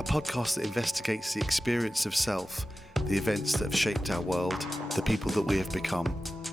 a podcast that investigates the experience of self, the events that have shaped our world, the people that we have become,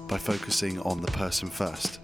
by focusing on the person first.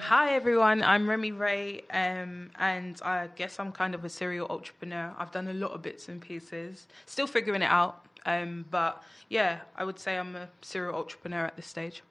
Hi everyone, I'm Remi Ray, um, and I guess I'm kind of a serial entrepreneur. I've done a lot of bits and pieces, still figuring it out, um, but yeah, I would say I'm a serial entrepreneur at this stage.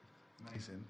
Amazing.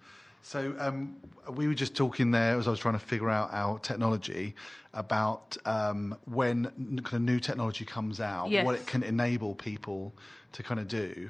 So um, we were just talking there as I was trying to figure out our technology about um, when kind of new technology comes out, Yes. what it can enable people to kind of do,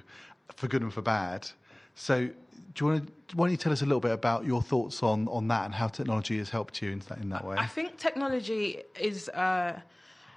for good and for bad. So do you want to? Why don't you tell us a little bit about your thoughts on, on that and how technology has helped you in that in that way? I think technology is. Uh,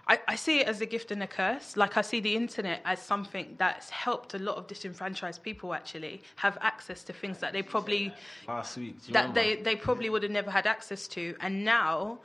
I, I see it as a gift and a curse. Like I see the internet as something that's helped a lot of disenfranchised people actually have access to things that they probably last week. That remember? they, they probably would have never had access to. And now,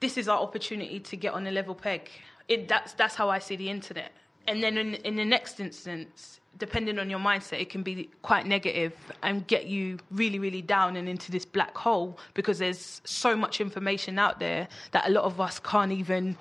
this is our opportunity to get on a level peg. It, that's, that's how I see the internet. And then in, in the next instance, depending on your mindset, it can be quite negative and get you really, really down and into this black hole because there's so much information out there that a lot of us can't even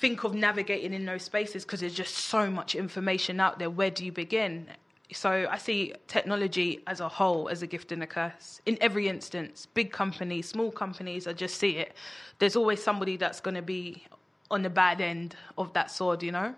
think of navigating in those spaces because there's just so much information out there. Where do you begin? So I see technology as a whole as a gift and a curse in every instance. Big companies, small companies, I just see it. There's always somebody that's going to be on the bad end of that sword, you know.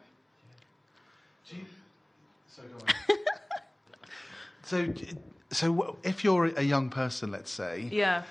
So, go on. so, so if you're a young person, let's say, Yeah.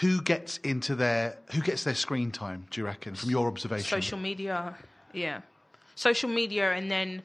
who gets into their who gets their screen time? Do you reckon, from your observation? Social media, yeah. Social media, and then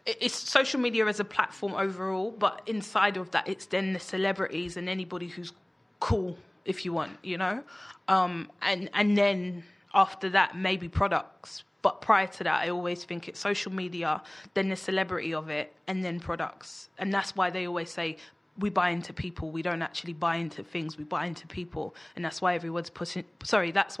it's social media as a platform overall, but inside of that, it's then the celebrities and anybody who's cool, if you want, you know, um, and and then after that, maybe products. But prior to that, I always think it's social media, then the celebrity of it, and then products, and that's why they always say we buy into people. We don't actually buy into things. We buy into people, and that's why everyone's pushing. Sorry, that's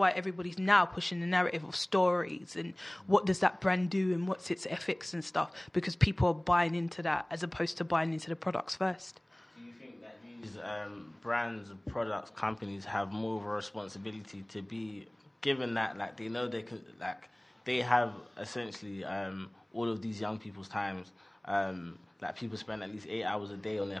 why everybody's now pushing the narrative of stories and what does that brand do and what's its ethics and stuff because people are buying into that as opposed to buying into the products first. Do you think that these um, brands, products, companies have more of a responsibility to be given that, like they know they could, like they have essentially um, all of these young people's times. Um, like people spend at least eight hours a day on their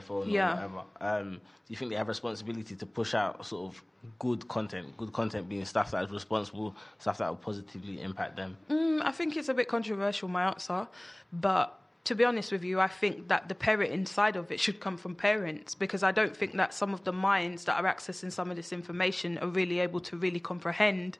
phone Yeah. or whatever. Um, do you think they have responsibility to push out sort of good content? Good content being stuff that is responsible, stuff that will positively impact them. Mm, I think it's a bit controversial, my answer, but to be honest with you, I think that the parent inside of it should come from parents because I don't think that some of the minds that are accessing some of this information are really able to really comprehend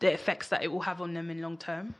the effects that it will have on them in long term.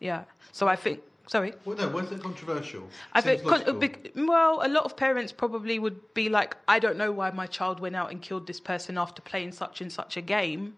Yeah. So I think. Sorry. Well, no, was it controversial? I think, con- logical. well, a lot of parents probably would be like, I don't know why my child went out and killed this person after playing such and such a game,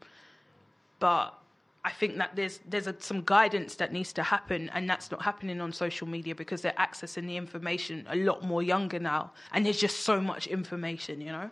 but I think that there's there's a, some guidance that needs to happen, and that's not happening on social media because they're accessing the information a lot more younger now, and there's just so much information, you know,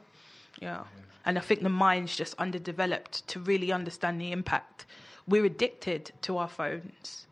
yeah. And I think the mind's just underdeveloped to really understand the impact. We're addicted to our phones,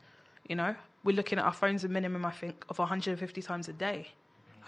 you know. We're looking at our phones a minimum, I think, of 150 times a day.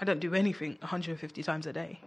I don't do anything 150 times a day.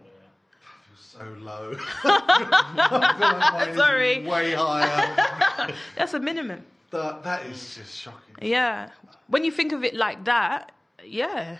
so low. I feel like mine Sorry. way higher. That's a minimum. that, that is just shocking. Yeah. When you think of it like that, yeah.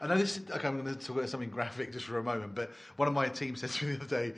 I know this. Is, okay, I'm going to talk about something graphic just for a moment. But one of my team said to me the other day,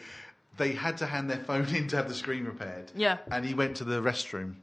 they had to hand their phone in to have the screen repaired. Yeah. And he went to the restroom,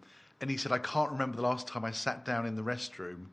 and he said, "I can't remember the last time I sat down in the restroom,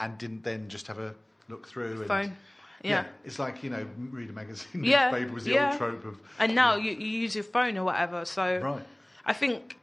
and didn't then just have a look through and Phone. Yeah. it's like you know, read a magazine, Yeah, newspaper was the yeah. old trope of. And now you, you use your phone or whatever. So Right. I think,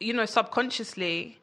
you know, subconsciously,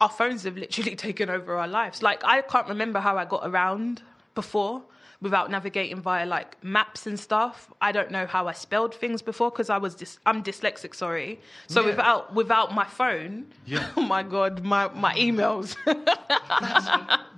our phones have literally taken over our lives. Like, I can't remember how I got around before without navigating via like maps and stuff. I don't know how I spelled things before because I was dys- I'm dyslexic, sorry. So Yeah. without without my phone, Yeah. oh my god, my my emails.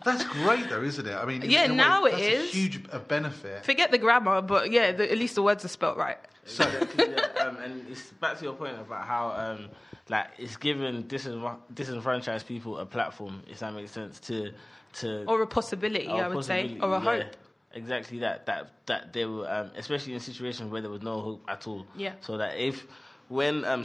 That's great, though, isn't it? I mean, Yeah, in a way, now it that's is. a huge uh, benefit. Forget the grammar, but yeah, the, at least the words are spelled right. So, yeah, um, and it's back to your point about how, um, like, it's given disenf- disenfranchised people a platform, if that makes sense, to to Or a possibility, or I would say, or a yeah. hope. Exactly that. That that they were, um, especially in situations where there was no hope at all. Yeah. So that if when um,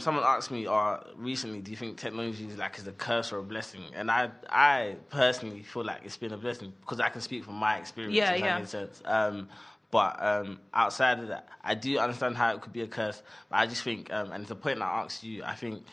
someone asked me, uh, recently, do you think technology is like is a curse or a blessing? And I, I personally feel like it's been a blessing because I can speak from my experience. Yeah, if yeah. That makes sense. Um, but um, outside of that, I do understand how it could be a curse. But I just think, um, and the point I asked you, I think.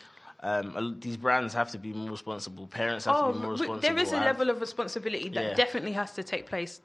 Um, these brands have to be more responsible. Parents have Oh, to be more w- responsible. there is a level of responsibility that Yeah. definitely has to take place.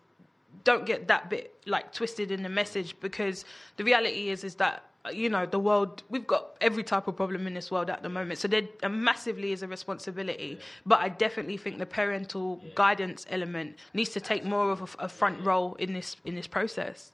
Don't get that bit like twisted in the message because the reality is is that you know the world we've got every type of problem in this world at the moment. So there uh, massively is a responsibility. But i definitely think the parental guidance element needs to take more of a, a front role in this in this process.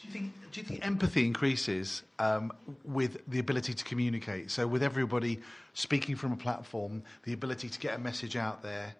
Do you think do you think empathy increases um, with the ability to communicate? So with everybody speaking from a platform, the ability to get a message out there,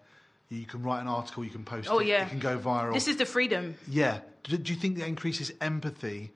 you can write an article, you can post Oh, it, yeah. it can go viral. this is the freedom yeah. Do, do you think that increases empathy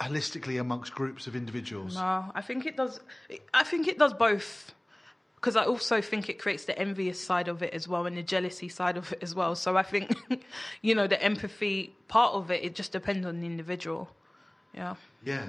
holistically amongst groups of individuals? No, I think it does. I think it does both. Because I also think it creates the envious side of it as well and the jealousy side of it as well. So I think, you know, the empathy part of it, it just depends on the individual. Yeah. Yeah.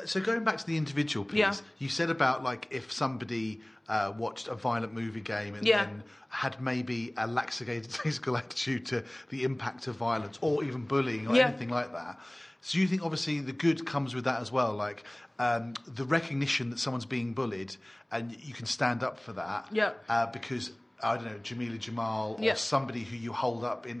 So going back to the individual piece, Yeah. you said about like if somebody uh, watched a violent movie game and Yeah. then had maybe a laxated physical attitude to the impact of violence or even bullying or Yeah. anything like that. So you think obviously the good comes with that as well, like um, the recognition that someone's being bullied and you can stand up for that. Yeah. Uh, because I don't know, Jameela Jamil or somebody who you hold up in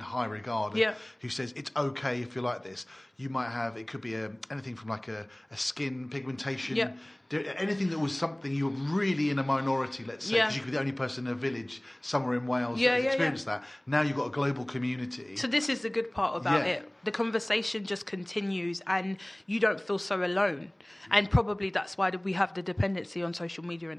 high regard Yeah. who says it's okay if you're like this. You might have it could be a, anything from like a, a skin pigmentation, Yeah. Anything that was something you were really in a minority. Let's say Yeah. because you could be the only person in a village somewhere in Wales Yeah, that yeah, yeah. experienced that. Now you've got a global community. So this is the good part about Yeah. it. The conversation just continues, and you don't feel so alone. And probably that's why we have the dependency on social media in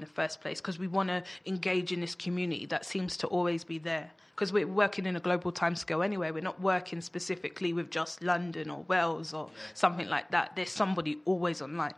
the first place, because we want to engage in this community that seems to always be there. Because we're working in a global timescale anyway. We're not working specifically with just London or Wales or something like that. There's somebody always online,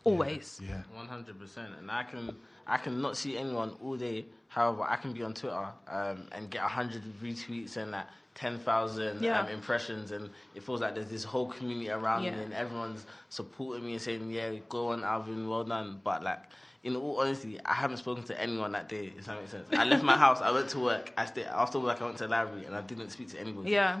always. yeah. One hundred percent, and I can I can not see anyone all day. However, I can be on Twitter um, and get hundred retweets and like ten thousand Yeah. um, impressions, and it feels like there's this whole community around Yeah. me, and everyone's supporting me and saying, "Yeah, go on, Alvin, well done." But like. In all honesty, I haven't spoken to anyone that day. If that makes sense, I left my house. I went to work. I stayed after work. I went to the library, and I didn't speak to anybody. Yeah.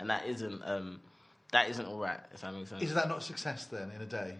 and that isn't um, that isn't all right. If that makes sense. Is that not success then in a day?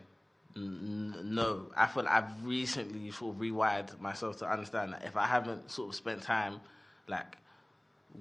No, I feel like I've recently sort of rewired myself to understand that if I haven't sort of spent time, like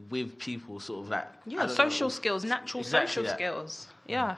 with people, sort of like Yeah, social know, skills, natural Exactly social that. skills. Yeah.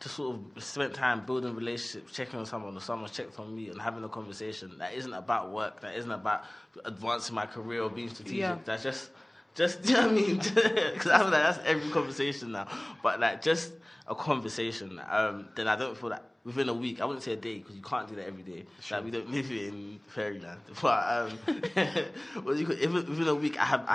to sort of spend time building relationships, checking on someone, or someone checked on me, and having a conversation that isn't about work, that isn't about advancing my career or being strategic. Yeah. That's just, just you know what I mean? Because I feel like that's every conversation now. But like just a conversation, um, then I don't feel that within a week. I wouldn't say a day because you can't do that every day. Sure. Like we don't live in fairyland. But um, what do you call- if within a week, I have I,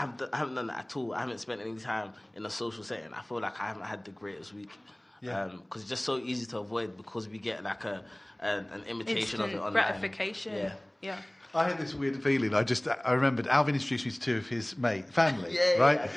have, I haven't done that at all. I haven't spent any time in a social setting. I feel like I haven't had the greatest week. Yeah. Because it's just so easy to avoid because we get like a an, an imitation of Instant it online. gratification. Yeah. yeah. I had this weird feeling. I just I remembered Alvin introduced me to two of his mate family, Yeah, yeah, right? I.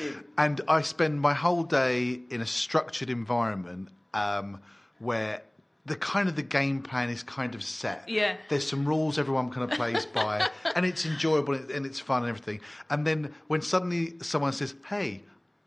And I spend my whole day in a structured environment um, where the kind of the game plan is kind of set. Yeah. There's some rules everyone kind of plays by, and it's enjoyable and it's fun and everything. And then when suddenly someone says, "Hey."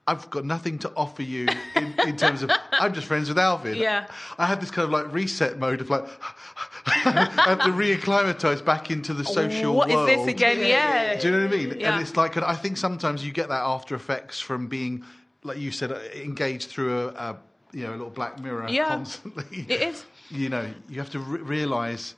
I've got nothing to offer you in, in terms of I'm just friends with Alvin. Yeah. I had this kind of like reset mode of like I have to re-acclimatise back into the social What is world. this again? Yeah. Do you know what I mean? Yeah. And it's like, and I think sometimes you get that after effects from being, like you said, uh, engaged through a, a you know a little black mirror Yeah. constantly. It is. You know, you have to re- realise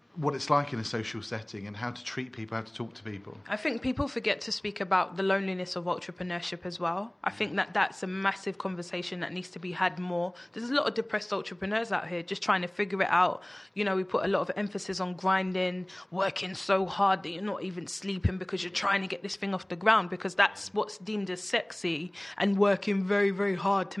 what it's like in a social setting and how to treat people, how to talk to people. I think people forget to speak about the loneliness of entrepreneurship as well. I think that that's a massive conversation that needs to be had more. There's a lot of depressed entrepreneurs out here just trying to figure it out. You know, we put a lot of emphasis on grinding, working so hard that you're not even sleeping because you're trying to get this thing off the ground because that's what's deemed as sexy and working very, very hard to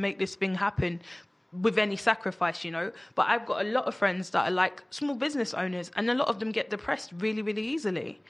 make this thing happen with any sacrifice, you know. But I've got a lot of friends that are like small business owners, and a lot of them get depressed really, really easily.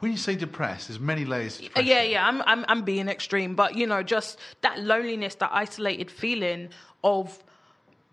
When you say depressed, there's many layers. Uh. Yeah, yeah, I'm, I'm, I'm being extreme, but you know, just that loneliness, that isolated feeling of,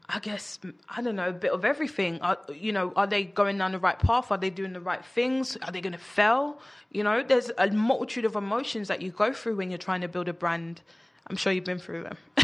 I guess, I don't know, a bit of everything. Are, you know, are they going down the right path? Are they doing the right things? Are they going to fail? You know, there's a multitude of emotions that you go through when you're trying to build a brand. I'm sure you've been through them. no,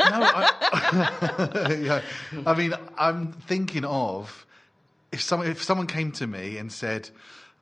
I, yeah. I mean, I'm thinking of if someone if someone came to me and said,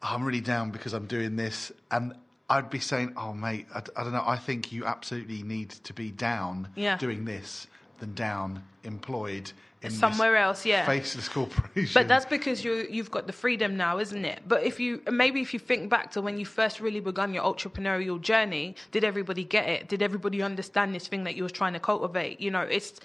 oh, "I'm really down because I'm doing this," and I'd be saying, "Oh, mate, I, I don't know. I think you absolutely need to be down Yeah. doing this than down employed Somewhere else, yeah. faceless corporation." But that's because you you've got the freedom now, isn't it? But if you maybe if you think back to when you first really begun your entrepreneurial journey, did everybody get it? Did everybody understand this thing that you was trying to cultivate? You know, it's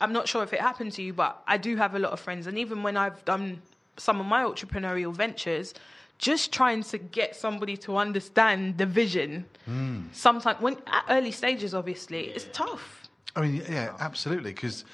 I'm not sure if it happened to you, but I do have a lot of friends, and even when I've done some of my entrepreneurial ventures, just trying to get somebody to understand the vision. Hmm. Sometimes when at early stages, obviously, it's tough. I mean, yeah, absolutely, because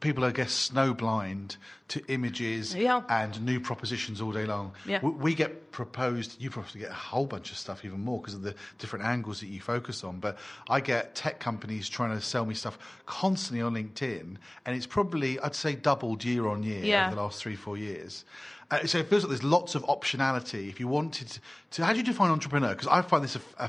people, I guess, snowblind to images Yeah. and new propositions all day long. Yeah. We, we get proposed, you probably get a whole bunch of stuff even more because of the different angles that you focus on. But I get tech companies trying to sell me stuff constantly on LinkedIn, and it's probably, I'd say, doubled year on year Yeah. over the last three, four years. Uh, so it feels like there's lots of optionality. If you wanted to, to how do you define entrepreneur? Because I find this a, a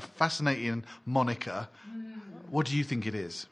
fascinating moniker. What do you think it is?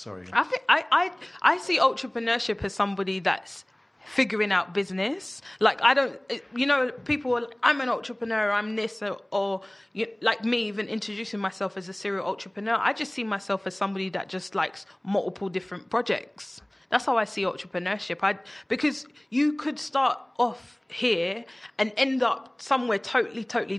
Sorry. I think I, I I see entrepreneurship as somebody that's figuring out business. Like I don't, you know, people are I'm an entrepreneur, I'm this, or, or you, like me even introducing myself as a serial entrepreneur. I just see myself as somebody that just likes multiple different projects. That's how I see entrepreneurship. I because you could start off here and end up somewhere totally, totally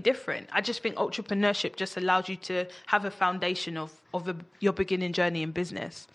different. I just think entrepreneurship just allows you to have a foundation of of a, your beginning journey in business.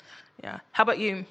Yeah. How about you?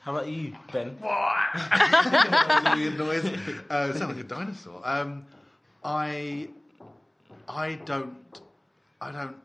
How about you, Ben? That was a weird noise. Uh, it sounded like a dinosaur. Um, I, I don't, I don't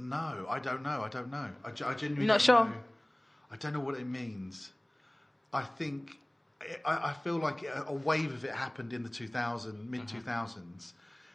know. I don't know. I don't know. I, I genuinely Not don't sure? know. I don't know what it means. I think I, I feel like a, wave of it happened in the 2000 mid 2000s,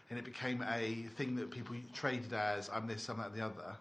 and it became a thing that people traded as I'm this, I'm that, the other,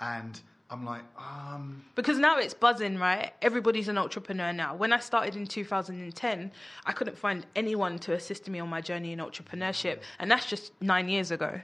and I'm like, um, Because now it's buzzing, right? Everybody's an entrepreneur now. When I started in 2010, I couldn't find anyone to assist me on my journey in entrepreneurship, and that's just nine years ago.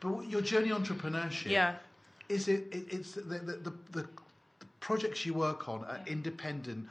But your journey entrepreneurship, Yeah. is it? it it's the the, the the the projects you work on are independent,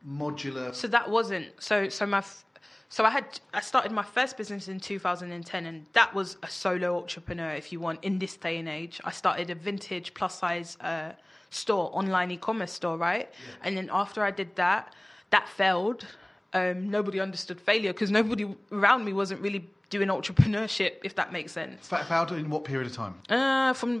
modular. So that wasn't so. So my, f- so I had I started my first business in 2010, and that was a solo entrepreneur, if you want, in this day and age. I started a vintage plus size uh, store, online e-commerce store, right? And then after I did that, that failed. Um, nobody understood failure because nobody around me wasn't really doing entrepreneurship, if that makes sense. Fa- Found in what period of time? Uh, from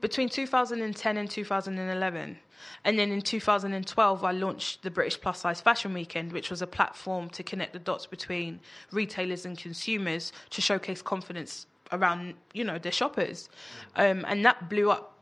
between 2010 and 2011. And then in 2012, I launched the British Plus Size Fashion Weekend, which was a platform to connect the dots between retailers and consumers to showcase confidence around, you know, their shoppers. Um, and that blew up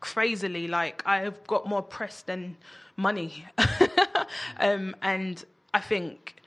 crazily. Like, I've got more press than money. um, and I think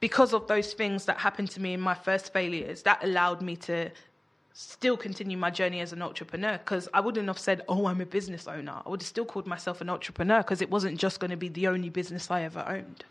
because of those things that happened to me in my first failures, that allowed me to still continue my journey as an entrepreneur because I wouldn't have said, oh, I'm a business owner. I would have still called myself an entrepreneur because it wasn't just going to be the only business I ever owned.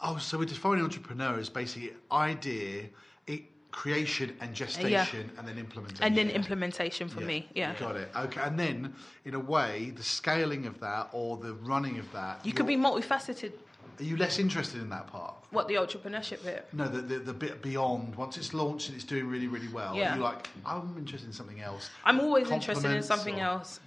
Oh, so we define entrepreneur as basically idea, it, creation and gestation, and then implementation. And then implementation for me, yeah. Got it. Okay, and then in a way, the scaling of that or the running of that. You could be multifaceted. Are you less interested in that part? What the entrepreneurship bit? No, the, the the bit beyond. Once it's launched and it's doing really really well, Yeah. you're like, I'm interested in something else. I'm always interested in something or- else.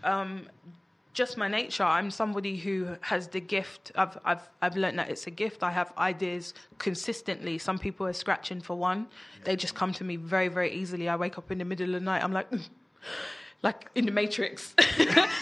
Um, just my nature. I'm somebody who has the gift. I've I've I've learned that it's a gift. I have ideas consistently. Some people are scratching for one. They just come to me very very easily. I wake up in the middle of the night. I'm like. Like in the Matrix,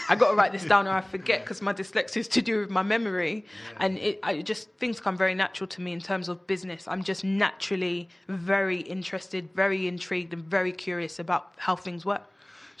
I got to write this down or I forget because my dyslexia is to do with my memory, and it, I just things come very natural to me in terms of business. I'm just naturally very interested, very intrigued, and very curious about how things work.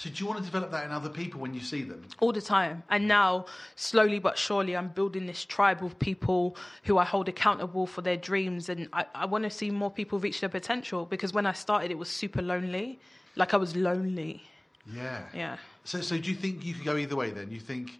So do you want to develop that in other people when you see them? all the time. And now, slowly but surely, I'm building this tribe of people who I hold accountable for their dreams. And I, I want to see more people reach their potential because when I started, it was super lonely. Like I was lonely. Yeah. Yeah. So, so do you think you could go either way then? You think,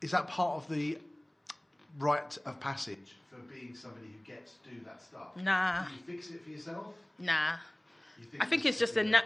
is that part of the rite of passage for being somebody who gets to do that stuff? Nah. Can you fix it for yourself? Nah. You I think it's just a na-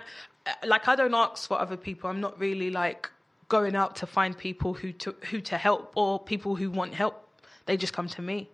uh, like I don't ask for other people. I'm not really like going out to find people who to who to help or people who want help. They just come to me.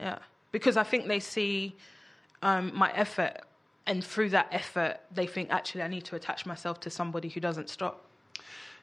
Yeah, because I think they see um, my effort, and through that effort, they think actually I need to attach myself to somebody who doesn't stop.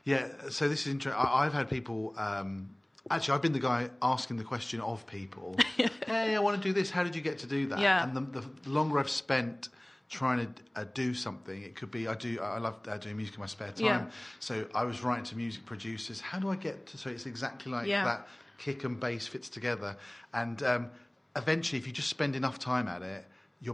Yeah, so this is interesting. I've had people. Um, actually, I've been the guy asking the question of people. hey, I want to do this. How did you get to do that? Yeah. And the, the longer I've spent trying to uh, do something, it could be I do. I love uh, doing music in my spare time. Yeah. So I was writing to music producers. How do I get to? So it's exactly like Yeah. that. Kick and bass fits together, and um, eventually, if you just spend enough time at it. Your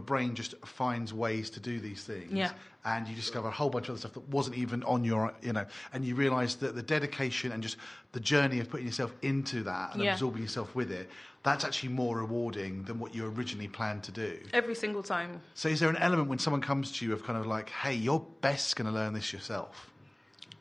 brain just finds ways to do these things, Yeah. and you discover a whole bunch of other stuff that wasn't even on your, you know, and you realise that the dedication and just the journey of putting yourself into that and Yeah. absorbing yourself with it, that's actually more rewarding than what you originally planned to do. Every single time. So, is there an element when someone comes to you of kind of like, hey, you're best going to learn this yourself?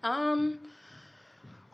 Um,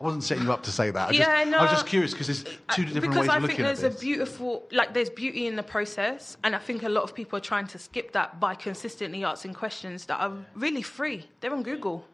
I wasn't setting you up to say that. I, just, Yeah, no. I was just curious because there's two different because ways I of looking at Because I think there's a beautiful, like there's beauty in the process, and I think a lot of people are trying to skip that by consistently asking questions that are really free. They're on Google,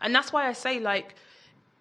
and that's why I say like,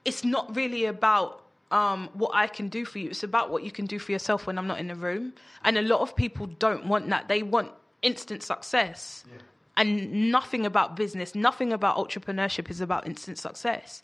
it's not really about um, what I can do for you. It's about what you can do for yourself when I'm not in the room. And a lot of people don't want that. They want instant success. And nothing about business, nothing about entrepreneurship is about instant success.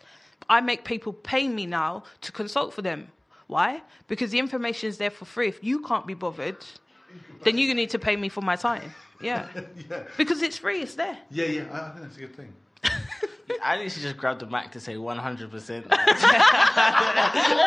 I make people pay me now to consult for them. Why? Because the information is there for free. If you can't be bothered, then you need to pay me for my time. Yeah. yeah. Because it's free, it's there. yeah, yeah, I, I think that's a good thing. I literally just grabbed the mic to say 100%.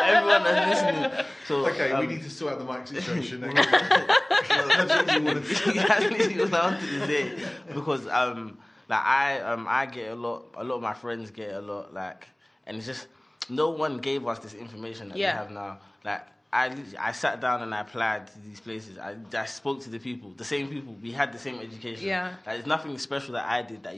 Everyone that's listening. So, Okay, um, we need to sort out the mic situation. next week. That's what you want. That's literally what I wanted to say because um like I um I get a lot a lot of my friends get a lot like and it's just no one gave us this information that Yeah. we have now like I I sat down and I applied to these places I, I spoke to the people the same people we had the same education Yeah. like, there's nothing special that I did that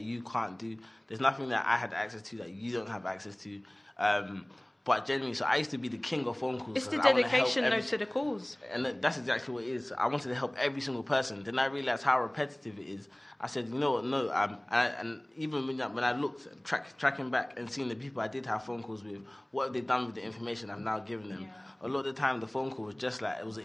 you can't do there's nothing that I had access to that you don't have access to um but generally so I used to be the king of phone calls It's the 'cause I wanna help dedication, though, every- to the cause. and that's exactly what it is. I wanted to help every single person. Then I realized how repetitive it is. I said, you know what, no. Um, and, I, and even when I, when I looked, track, tracking back and seeing the people I did have phone calls with, what have they done with the information I've now given them? A lot of the time, the phone call was just like, it was an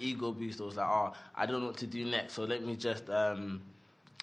ego boost. It was like, oh, I don't know what to do next, so let me just... Um,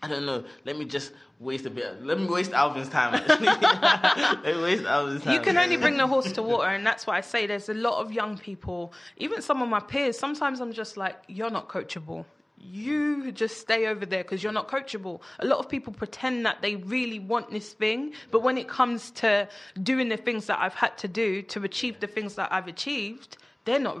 I don't know. Let me just waste a bit. Let me waste Alvin's time. actually. let me waste Alvin's time. You can only bring the horse to water, and that's why I say there's a lot of young people, even some of my peers. Sometimes I'm just like, you're not coachable. You just stay over there because you're not coachable. A lot of people pretend that they really want this thing, but when it comes to doing the things that I've had to do to achieve the things that I've achieved, they're not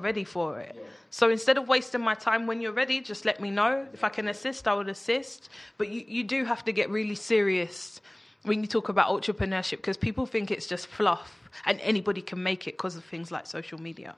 ready for it. So instead of wasting my time when you're ready, just let me know. If I can assist, I would assist. But you, you do have to get really serious when you talk about entrepreneurship because people think it's just fluff and anybody can make it because of things like social media.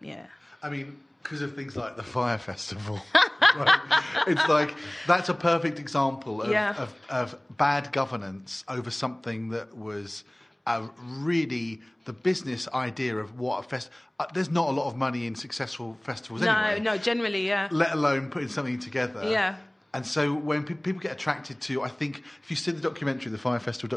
Yeah. Yeah. I mean, because of things like the Fyre Festival. right? It's like that's a perfect example of, Yeah. of, of bad governance over something that was uh, really the business idea of what a fest. Uh, there's not a lot of money in successful festivals No, anyway. no, generally, yeah. Let alone putting something together. Yeah. And so when pe- people get attracted to, I think if you see the documentary, the Fyre Festival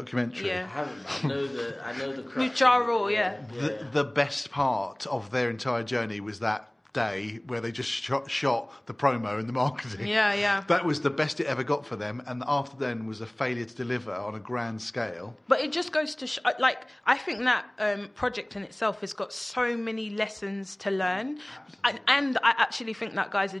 documentary, Yeah. I haven't. I know the. I know the. crux of Mucharo, it. yeah. the, the best part of their entire journey was that day where they just shot, shot the promo and the marketing. Yeah, yeah. That was the best it ever got for them, and after then was a failure to deliver on a grand scale. But it just goes to sh- like I think that um, project in itself has got so many lessons to learn, and, and I actually think that guy's a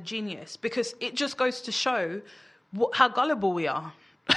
genius because it just goes to show what, how gullible we are.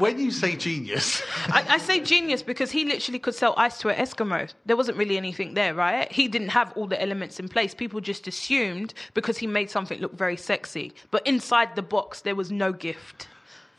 when you say genius, I, I say genius because he literally could sell ice to an Eskimo. There wasn't really anything there, right? He didn't have all the elements in place. People just assumed because he made something look very sexy, but inside the box there was no gift.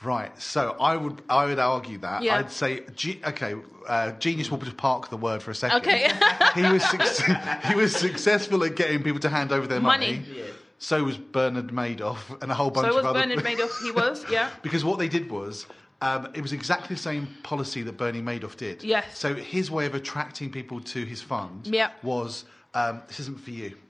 Right. So I would I would argue that Yeah. I'd say okay. Uh, genius. We'll just park the word for a second. Okay. he was suc- he was successful at getting people to hand over their money. Money. Yeah. So was Bernard Madoff and a whole bunch So of was other. Bernard Madoff. He was, yeah. because what they did was. Um, it was exactly the same policy that Bernie Madoff did. Yes. So his way of attracting people to his fund Yeah. was um, this isn't for you.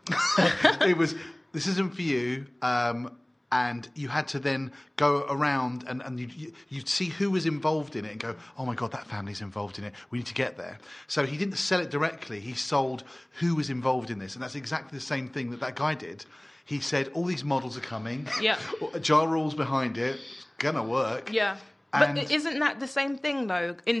it was this isn't for you. Um, and you had to then go around and, and you'd, you- you'd see who was involved in it and go, oh my God, that family's involved in it. We need to get there. So he didn't sell it directly. He sold who was involved in this. And that's exactly the same thing that that guy did. He said, all these models are coming. Yeah. Ja Rule's behind it. It's going to work. Yeah. And- but isn't that the same thing though? In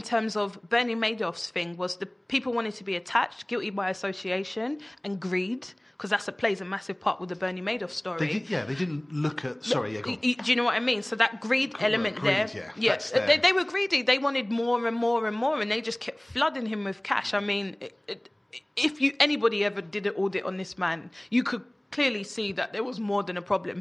terms of Bernie Madoff's thing, was the people wanted to be attached, guilty by association, and greed, because that's a plays a massive part with the Bernie Madoff story. They did, yeah, they didn't look at. Sorry, yeah, go on. Y- y- Do you know what I mean? So that greed element greed, there, yeah, yeah, they, they were greedy. They wanted more and more and more, and they just kept flooding him with cash. I mean, it, it, if you anybody ever did an audit on this man, you could clearly see that there was more than a problem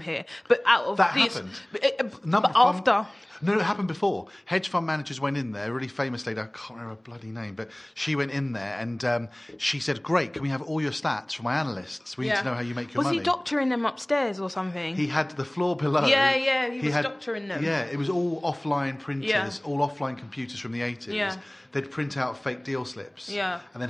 here. But out of That this, happened. but, eh, eh, but Number of fund- after. No, it happened before. Hedge fund managers went in there, a really famous lady, I can't remember her bloody name, but she went in there and um, she said, Great, can we have all your stats from my analysts? We need to know how you make your was money. he doctoring them upstairs or something? He had the floor below. Yeah, yeah, he was doctoring them. Yeah, it was all offline printers, Yeah. all offline computers from the 80s. Yeah. They'd print out fake deal slips Yeah. and then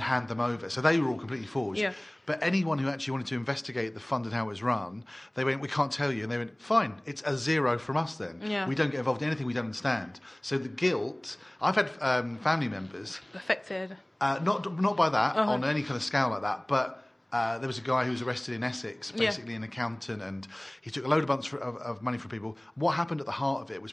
hand them over. So they were all completely forged. Yeah. But anyone who actually wanted to investigate the fund and how it was run, they went, We can't tell you. And they went, Fine, it's a zero from us then. Yeah. We don't get involved in anything we don't understand. So the guilt, I've had um, family members affected. uh, not not by that Uh-huh. on any kind of scale like that, but. Uh, there was a guy who was arrested in Essex, Yeah. basically an accountant, and he took a load of bunch of, of money from people. What happened at the heart of it was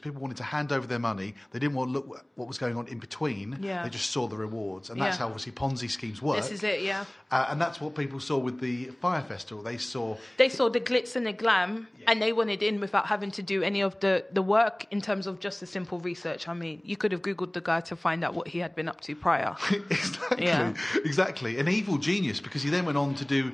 people wanted to hand over their money. They didn't want to look what was going on in between. Yeah. They just saw the rewards, and that's Yeah. how obviously Ponzi schemes work. This is it, yeah. Uh, and that's what people saw with the Fyre Festival. They saw They saw the glitz and the glam, and they wanted in without having to do any of the, the work in terms of just a simple research. I mean, you could have Googled the guy to find out what he had been up to prior. exactly, Yeah. exactly, an evil genius because he then went on to do.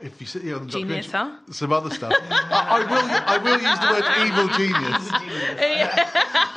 If you see you know, the Genius, huh? Some other stuff. I, I will. I will use the word evil genius.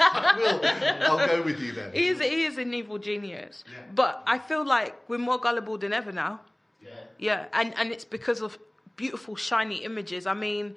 I will. I'll go with you then. he, is, he is an evil genius. But I feel like we're more gullible than ever now. Yeah. Yeah, and, and it's because of beautiful, shiny images. I mean,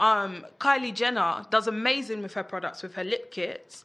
um, Kylie Jenner does amazing with her products, with her lip kits.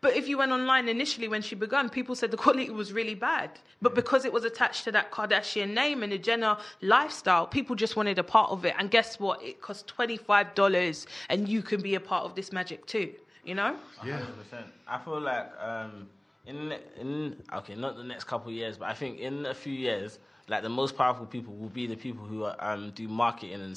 But if you went online initially when she began, people said the quality was really bad. But because it was attached to that Kardashian name and the Jenner lifestyle, people just wanted a part of it. And guess what? It cost $25 and you can be a part of this magic too. You know? Yeah. Hundred percent. I feel like um, in in okay, not the next couple of years, but I think in a few years, like the most powerful people will be the people who um, do marketing and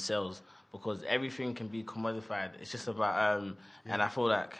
sales because everything can be commodified. It's just about um, and I feel like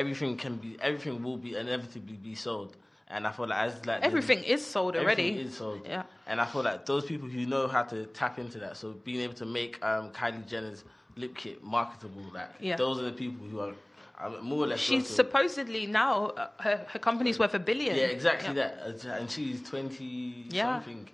everything can be everything will be inevitably be sold. And I feel like as like the- Everything is sold already. Everything is sold. Yeah. And I feel like those people who know how to tap into that, so being able to make um, Kylie Jenner's lip kit marketable, like Yeah. those are the people who are um, more or less. She's supposedly now, uh, her, her company's worth a billion. yeah, exactly Yeah. that, and she's twenty Yeah. something.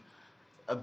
A,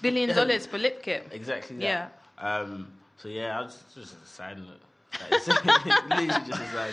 Billion dollars for lip kit. exactly that. Yeah. Um. So yeah, I was just a side note. Like, it's literally just a side.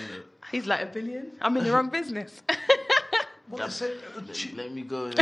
He's like a billion. I'm in the wrong business. What is it? Let, should- let me go.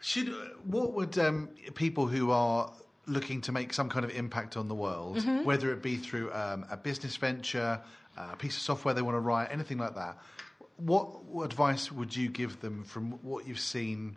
Should what would um, people who are looking to make some kind of impact on the world, Mm-hmm. whether it be through um, a business venture, a piece of software they want to write, anything like that, what advice would you give them from what you've seen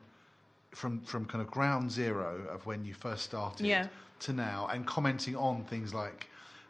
from from kind of ground zero of when you first started Yeah. To now, and commenting on things like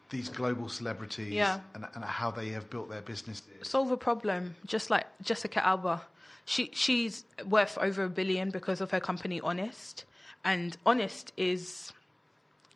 these global celebrities Yeah. and, and how they have built their business. Solve a problem, just like Jessica Alba. She she's worth over a billion because of her company Honest, and Honest is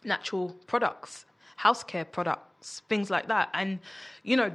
natural products, house care products, things like that. And you know,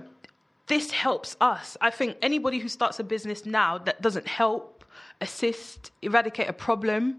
this helps us. I think anybody who starts a business now that doesn't help, assist, eradicate a problem,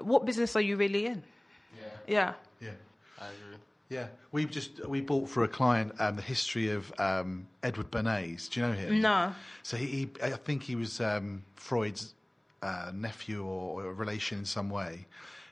what business are you really in? Yeah. Yeah. I agree. Yeah, we just we bought for a client um, the history of um, Edward Bernays. Do you know him? No. So he, he I think he was um, Freud's uh, nephew or, or a relation in some way,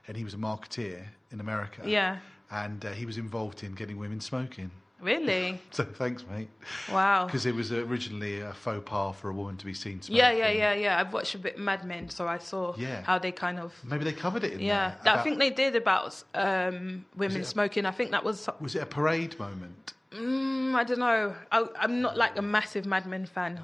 and he was a marketeer in America. Yeah. and uh, he was involved in getting women smoking. Really? So thanks, mate. Wow. Because it was originally a faux pas for a woman to be seen smoking. Yeah, yeah, yeah, yeah. I've watched a bit Mad Men, so I saw Yeah. how they kind of. Maybe they covered it in Yeah, there. that, I think they did about um, women smoking. I think that was. Was it a parade moment? Mm, I don't know. I, I'm not like a massive Mad Men fan,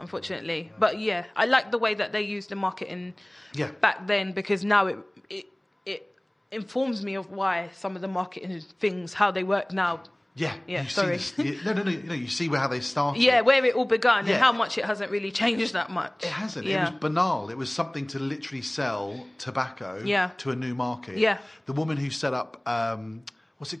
unfortunately. But yeah, I like the way that they used the marketing Yeah. back then because now it it it informs me of why some of the marketing things how they work now. Yeah. Yeah, you sorry. See this, no, no, no, you know, you see where how they started. Yeah, where it all began Yeah. and how much it hasn't really changed that much. It hasn't. Yeah. It was banal. It was something to literally sell tobacco Yeah. to a new market. Yeah. The woman who set up, um, what's it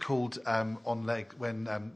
called um, on leg when um,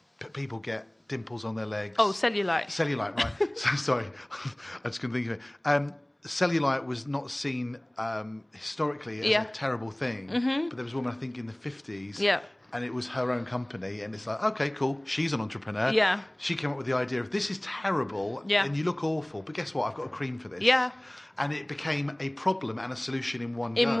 p- people get dimples on their legs? oh, cellulite. Cellulite, right. so, sorry. I just couldn't think of it. Um, cellulite was not seen um, historically as Yeah. Mm-hmm. a terrible thing, but there was a woman, I think, in the 50s. Yeah. And it was her own company, and it's like, okay, cool. She's an entrepreneur. Yeah. She came up with the idea of this is terrible, Yeah. and you look awful, but guess what? I've got a cream for this. Yeah. And it became a problem and a solution in one In go.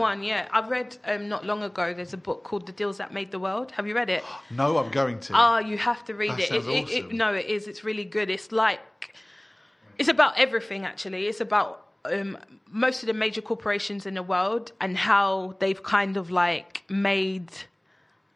one, yeah. I read um, not long ago. There's a book called The Deals That Made the World. Have you read it? No, I'm going to. Oh, you have to read That it. sounds It, it, it. No, it is. It's really good. It's like it's about everything. Actually, it's about um, most of the major corporations in the world and how they've kind of like made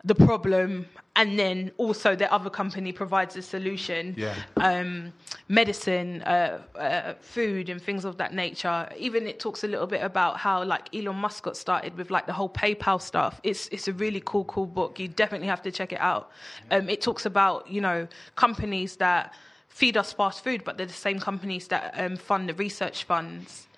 the problem, and then also the other company provides a solution. Yeah. Um, medicine, uh, uh, food, and things of that nature. Even it talks a little bit about how like Elon Musk got started with like the whole PayPal stuff. It's it's a really cool, cool book. You definitely have to check it out. Um, it talks about you know companies that feed us fast food, but they're the same companies that um, fund the research funds.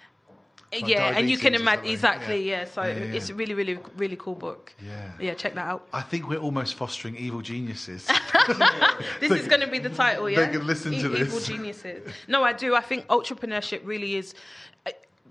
Like yeah, and you can imagine exactly. Yeah. Yeah, so Yeah, yeah, it's a really, really, really cool book. Yeah. yeah, check that out. I think we're almost fostering evil geniuses. This is going to be the title, yeah. can listen to E- this. Evil geniuses. No, I do. I think entrepreneurship really is.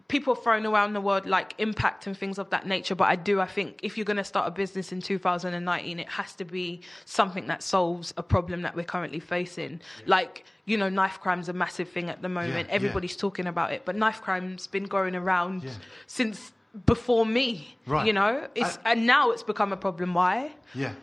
People are throwing around the word like impact and things of that nature, but I do. I think if you're going to start a business in 2019, it has to be something that solves a problem that we're currently facing. Like you know, knife crime's a massive thing at the moment. Yeah, Everybody's talking about it, but knife crime's been going around Yeah. since before me. Right. You know, it's I- and now it's become a problem. Why? Yeah.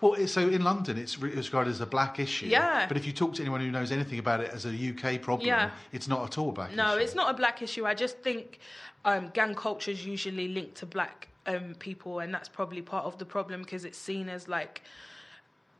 Well, so in London, it's re- it's regarded as a black issue. Yeah. But if you talk to anyone who knows anything about it as a UK problem, Yeah. it's not at all a black No, issue. it's not a black issue. I just think um, gang culture is usually linked to black um, people, and that's probably part of the problem because it's seen as like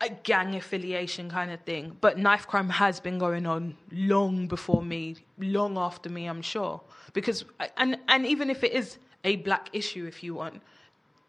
a gang affiliation kind of thing. But knife crime has been going on long before me, long after me, I'm sure. Because and and even if it is a black issue, if you want,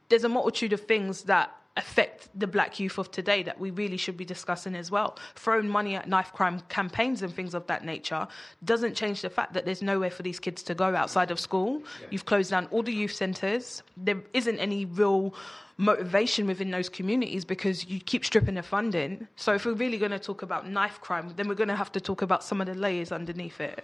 there's a multitude of things that affect the black youth of today that we really should be discussing as well. Throwing money at knife crime campaigns and things of that nature doesn't change the fact that there's nowhere for these kids to go outside of school. You've closed down all the youth centres. There isn't any real motivation within those communities because you keep stripping the funding. So if we're really going to talk about knife crime, then we're going to have to talk about some of the layers underneath it.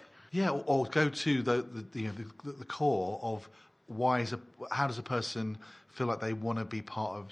Yeah, or, or go to the the, the, you know, the the core of why is a how does a person feel like they want to be part of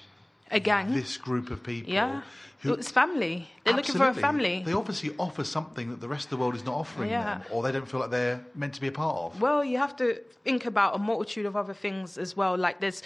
A gang. this group of people? yeah. who- it's family. They're looking for a family. They obviously offer something that the rest of the world is not offering Yeah. them, or they don't feel like they're meant to be a part of. Well, you have to think about a multitude of other things as well. Like there's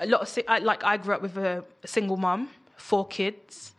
a lot of like I grew up with a, a single mum, four kids.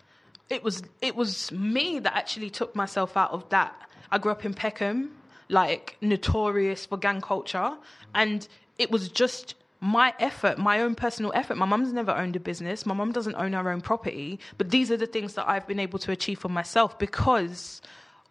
It was it was me that actually took myself out of that. I grew up in Peckham, like notorious for gang culture, and it was just my effort, my own personal effort. My mum's never owned a business. My mum doesn't own her own property, but these are the things that I've been able to achieve for myself because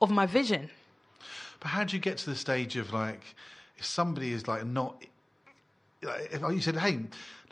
of my vision. But how do you get to the stage of like, if somebody is like not, like, if you said, hey,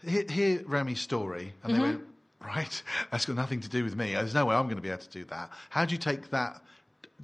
hear, hear Remi's story, and Mm-hmm. they went, right, that's got nothing to do with me. There's no way I'm going to be able to do that. How do you take that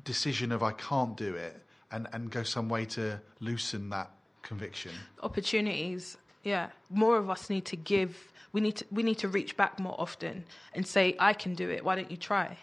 decision of I can't do it and, and go some way to loosen that conviction? opportunities yeah. More of us need to give we need to we need to reach back more often and say i can do it. Why don't you try?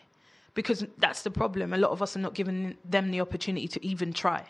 Because that's the problem. A lot of us are not giving them the opportunity to even try.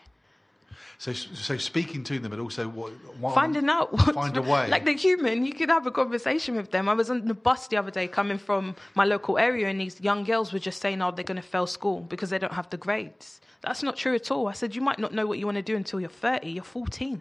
So, so speaking to them, but also what, what finding out what's find a way. like the human you could have a conversation with them. I was on the bus the other day coming from my local area and these young girls were just saying oh they're going to fail school because they don't have the grades. That's not true at all. I said you might not know what you want to do until you're 30 you're 14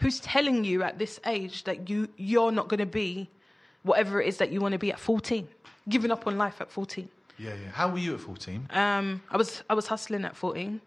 who's telling you at this age that you you're not going to be whatever it is that you want to be at 14. Giving up on life at 14. Yeah, yeah. How were you at 14? Um, I was I was hustling at 14.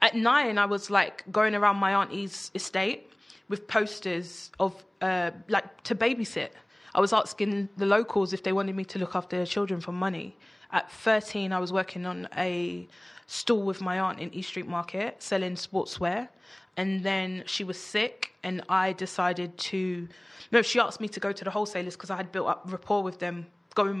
At nine, I was like going around my auntie's estate with posters of uh, like to babysit. I was asking the locals if they wanted me to look after their children for money. At 13, I was working on a stall with my aunt in East Street Market selling sportswear. And then she was sick, and I decided to. No, she asked me to go to the wholesalers because I had built up rapport with them, going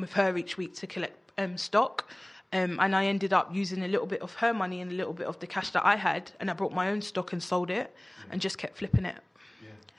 with her each week to collect um, stock. Um, and I ended up using a little bit of her money and a little bit of the cash that I had, and I brought my own stock and sold it, and just kept flipping it.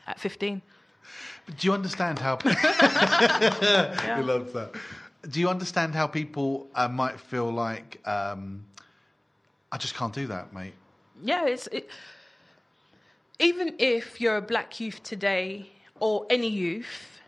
At 15. Do you understand how? I love that. Do you understand how people uh, might feel like um, I just can't do that, mate? Yeah, it's it, even if you're a black youth today or any youth,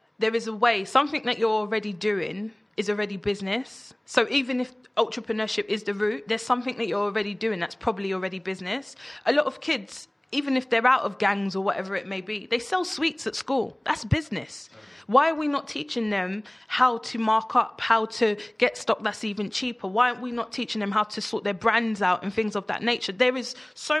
there is a way. Something that you're already doing is already business. So even if entrepreneurship is the route, there's something that you're already doing that's probably already business. A lot of kids, even if they're out of gangs or whatever it may be, they sell sweets at school. That's business. Why are we not teaching them how to mark up, how to get stock that's even cheaper? Why aren't we not teaching them how to sort their brands out and things of that nature? There is so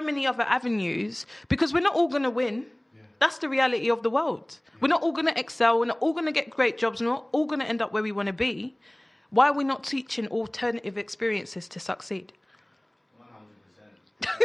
many other avenues because we're not all going to win. That's the reality of the world. We're not all going to excel. We're not all going to get great jobs. We're not all going to end up where we want to be. Why are we not teaching alternative experiences to succeed?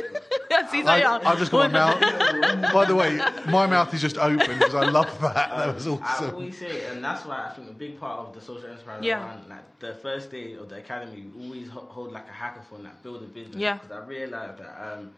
Yes, he's like, I, I've just got my mouth. By the way, my mouth is just open because I love that. That was I awesome. always say, and that's why I think a big part of the social enterprise Yeah. around like the first day of the academy, we always hold like a hackathon, like build a business. Yeah. Because I realized that um,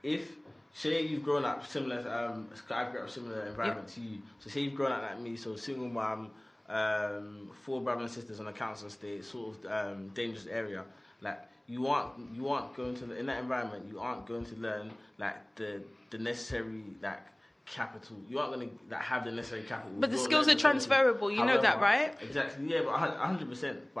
if say you've grown up similar, um, I grew up similar environment to you. So say you've grown up like me, so single mom, um, four brothers and sisters on a council estate, sort of um, dangerous area. Like you aren't you aren't going to in that environment. You aren't going to learn like the the necessary like capital. You aren't going to like, have the necessary capital. But the You skills are transferable, you know that, right? Exactly. Yeah, but hundred percent. But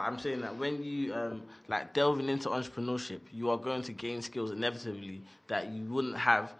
I'm saying that when you um like delving into entrepreneurship, you are going to gain skills inevitably that you wouldn't have.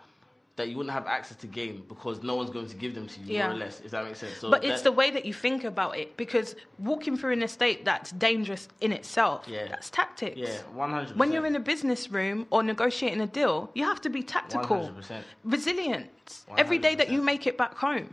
That you wouldn't have access to gain because no one's going to give them to you, Yeah. more or less. If that makes sense. So But it's the way that you think about it because walking through an estate that's dangerous in itself, Yeah. that's tactics. yeah, one hundred. When you're in a business room or negotiating a deal, you have to be tactical, 100%. resilient. Every day that you make it back home,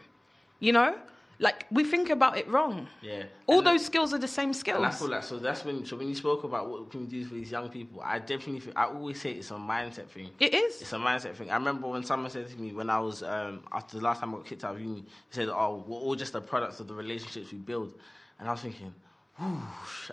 you know, like we think about it wrong. yeah, All And- those skills are the same skills. And I feel like so that's when so when you spoke about what can we do for these young people, I definitely feel, I always say it's a mindset thing. it is. It's a mindset thing. I remember when someone said to me when I was um, after the last time I got kicked out of uni, he said, "Oh, we're all just the products of the relationships we build," and I was thinking. Whew.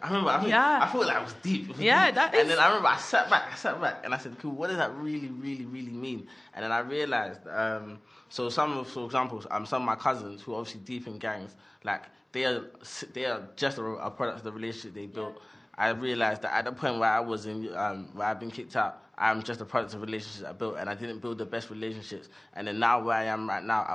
I remember. I, think, Yeah. I felt like it was deep. Was Yeah, deep. that And then I remember I sat back. I sat back, and I said, "Cool. What does that really, really, really mean?" And then I realized. Um, so some of, for example, um, some of my cousins who are obviously deep in gangs, like they are, they are just a, a product of the relationship they built. I realized that at the point where I was in, um, where I've been kicked out, I'm just a product of relationships I built, and I didn't build the best relationships. And then now where I am right now, I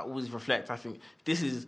always reflect. I think this is,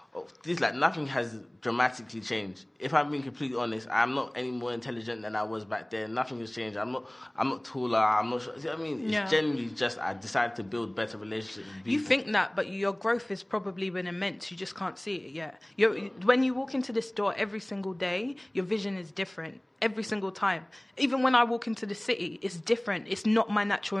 this like nothing has dramatically changed. If I'm being completely honest, I'm not any more intelligent than I was back then. Nothing has changed. I'm not, I'm not taller. I'm not. Sure, see what I mean? It's Yeah. genuinely just I decided to build better relationships. With. You think that, but your growth has probably been immense. You just can't see it yet. You're, when you walk into this door every single day, your vision is different every single time. Even when I walk into the city, it's different. It's not my natural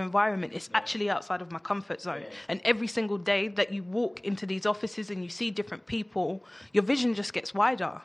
environment. It's actually outside of my comfort zone. And every single day that you walk into these offices and you see different people, your vision just gets wider.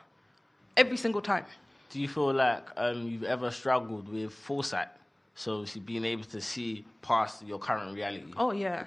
Every single time. Do you feel like um, you've ever struggled with foresight? So being able to see past your current reality. Oh yeah,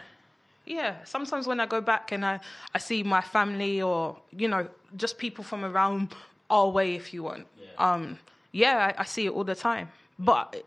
yeah. Sometimes when I go back and I, I see my family or you know just people from around our way, if you want. Yeah. Um, yeah, I, I see it all the time. But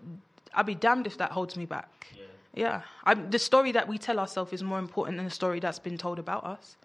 I'd be damned if that holds me back. Yeah. Yeah, the story that we tell ourselves is more important than the story that's been told about us.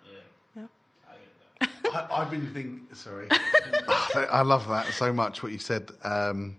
Yeah. Yeah. I get that. I, I've been thinking. Sorry, I love that so much. What you said, um,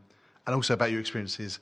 and also about your experiences.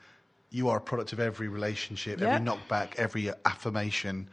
You are a product of every relationship, Yeah. every knockback, every affirmation,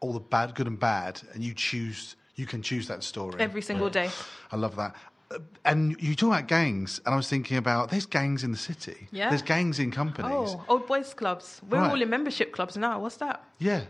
all the bad, good and bad, and you choose. You can choose that story. Every single day. I love that. Uh, And you talk about gangs, and I was thinking about there's gangs in the city. Yeah. There's gangs in companies. Oh, old boys clubs. We're Right. all in membership clubs now. What's that? Yeah,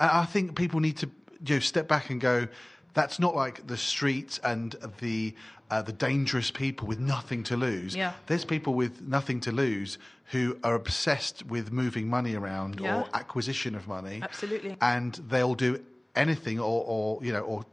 I I think people need to you know, step back and go. That's not like the streets and the uh, the dangerous people with nothing to lose. Yeah. There's people with nothing to lose who are obsessed with moving money around Yeah. or acquisition of money. Absolutely. And they'll do anything or, or you know or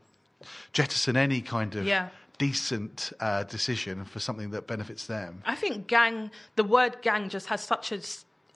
jettison any kind of Yeah. decent uh, decision for something that benefits them. I think gang, the word gang just has such a,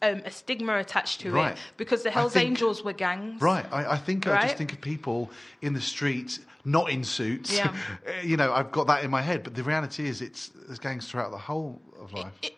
um, a stigma attached to Right. it because the Hells think- Angels were gangs. Right. I, I think I just think of people in the streets, not in suits. Yeah. Eh, you know, I've got that in my head, but the reality is, it's there's gangs throughout the whole of life. It-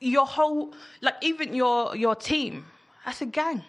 your whole, like even your your team, that's a gang.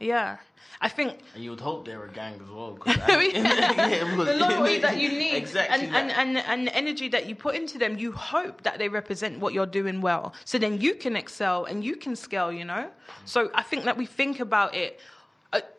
Yeah. I think And you would hope they're a gang as well. 'cause Yeah. yeah, because- the loyalty that you need Exactly. and, and, and, and the energy that you put into them, you hope that they represent what you're doing well. So then you can excel and you can scale, you know? So I think that we think about it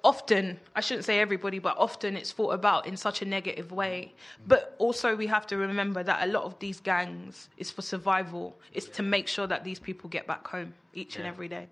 often, I shouldn't say everybody, but often it's thought about in such a negative way. But also we have to remember that a lot of these gangs is for survival. It's to make sure that these people get back home each and every day.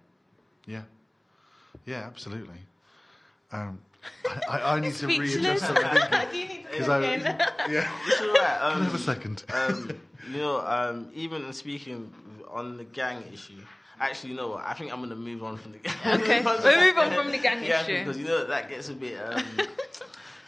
Yeah. Yeah, absolutely. Um, I, I, I need to readjust Speechless. something. You need to Because I, in. yeah. It's all right. Can I have a second? um, you know, um, even speaking on the gang issue, actually, you know what? I think I'm going to move on from the gang. Okay, we'll move on from the gang yeah, issue. because you know that gets a bit. Um,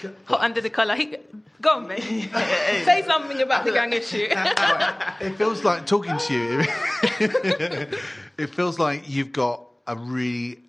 Hot under the collar. He, go on, babe. Say something about the gang issue. It feels like talking to you. it feels like you've got a really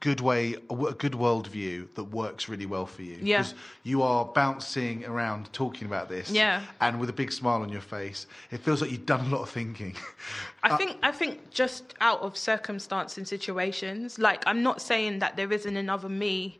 good way, a good worldview that works really well for you. Yeah. 'Cause you are bouncing around talking about this. Yeah. And with a big smile on your face. It feels like you've done a lot of thinking. I think I think just out of circumstance and situations, like I'm not saying that there isn't another me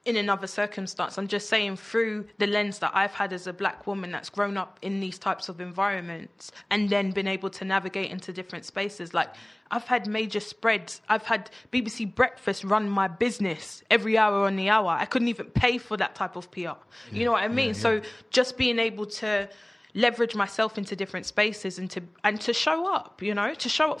in another circumstance. I'm just saying through the lens that I've had as a black woman that's grown up in these types of environments and then been able to navigate into different spaces. Like I've had major spreads. I've had BBC Breakfast run my business every hour on the hour. I couldn't even pay for that type of PR. You know what I mean? So just being able to leverage myself into different spaces and to and to show up, you know, to show up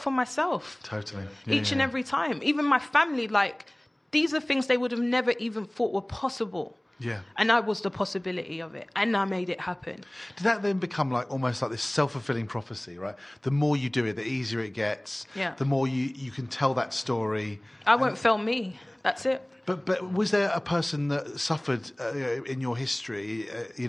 for myself Totally. each and every time. Even my family, like these are things they would have never even thought were possible. Yeah. And I was the possibility of it, and I made it happen. Did that then become like almost like this self fulfilling prophecy, right? The more you do it, the easier it gets. Yeah. The more you, you can tell that story. I won't film me. That's it. But but was there a person that suffered uh, in your history, uh, you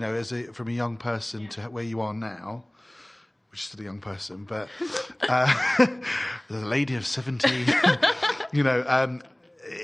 know, as a, from a young person to where you are now, which is still a young person, but uh, a lady of seventeen, you know, um,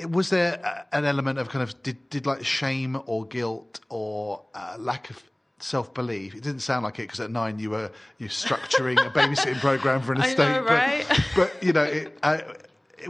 was there an element of kind of did did like shame or guilt or uh, lack of self belief? It didn't sound like it because at nine you were you structuring a babysitting program for an estate, know, but- right? but you know, it, uh,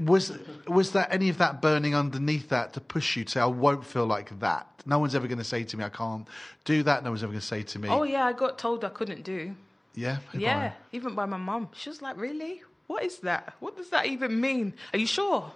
was was that any of that burning underneath that to push you to say, I won't feel like that? No one's ever going to say to me, I can't do that. No one's ever going to say to me, Oh yeah, I got told I couldn't do. yeah, Yeah, even by my mum. She was like, "Really? What is that? What does that even mean? Are you sure?"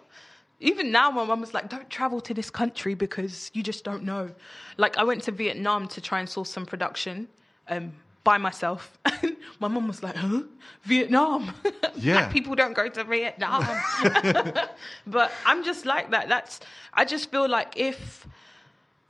Even now, my mum was like, "Don't travel to this country because you just don't know." Like, I went to Vietnam to try and source some production um, by myself. my mum was like, "Huh? Vietnam? Yeah. People don't go to Vietnam." but I'm just like that. That's. I just feel like if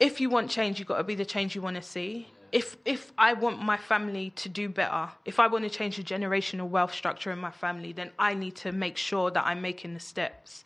if you want change, you've got to be the change you want to see. If if I want my family to do better, if I want to change the generational wealth structure in my family, then I need to make sure that I'm making the steps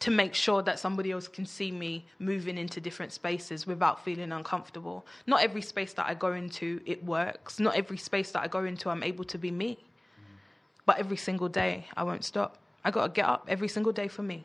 to make sure that somebody else can see me moving into different spaces without feeling uncomfortable. Not every space that I go into it works. Not every space that I go into I'm able to be me. But every single day I won't stop. I got to get up every single day for me.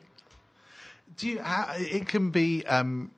Do you? It can be. Um,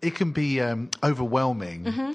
it can be um, overwhelming. Mm-hmm.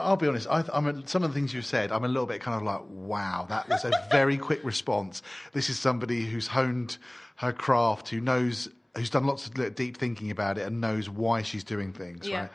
I'll be honest. I, I'm a, some of the things you've said. I'm a little bit kind of like, wow, that was a very quick response. This is somebody who's honed her craft, who knows, who's done lots of deep thinking about it, and knows why she's doing things. Yeah. Right.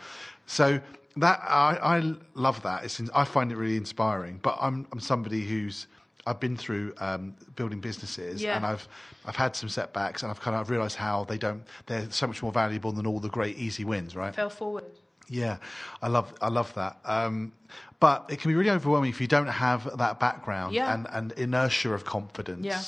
So that I, I love that. It's, I find it really inspiring. But I'm I'm somebody who's I've been through um, building businesses, Yeah. and I've I've had some setbacks, and I've kind of realised how they don't. They're so much more valuable than all the great easy wins, right? Fell forward. Yeah, I love I love that. Um, but it can be really overwhelming if you don't have that background Yeah. and, and inertia of confidence. Yeah.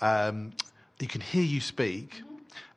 Um, you can hear you speak,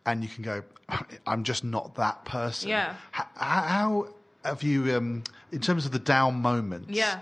and you can go, "I'm just not that person." Yeah. H- how have you, um, in terms of the down moments? Yeah.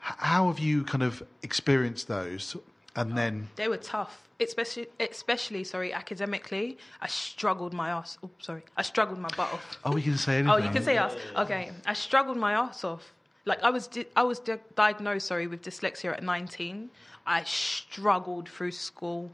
How have you kind of experienced those? And then, They were tough, especially, especially sorry, academically. I struggled my ass. Oh, sorry, I struggled my butt off. oh, we can say anything. Oh, you can say us. Okay, I struggled my ass off. Like I was, di- I was di- diagnosed, sorry, with dyslexia at 19. I struggled through school.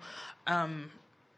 Um,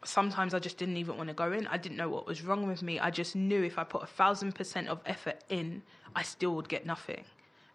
sometimes I just didn't even want to go in. I didn't know what was wrong with me. I just knew if I put a thousand percent of effort in, I still would get nothing.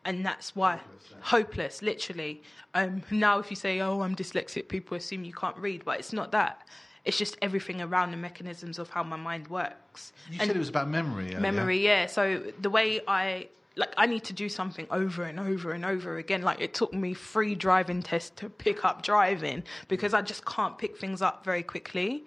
And that's why hopeless, literally. Um, now, if you say, "Oh, I'm dyslexic," people assume you can't read, but it's not that. It's just everything around the mechanisms of how my mind works. You And- said it was about memory. earlier. memory yeah so the way i like i need to do something over and over and over again like it took me three driving tests to pick up driving because i just can't pick things up very quickly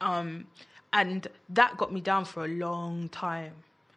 um, and that got me down for a long time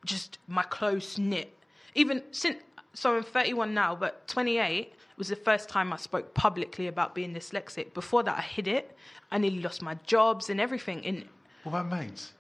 just my close knit even since so i'm 31 now but 28 was the first time i spoke publicly about being dyslexic before that i hid it i nearly lost my jobs and everything in What about mates?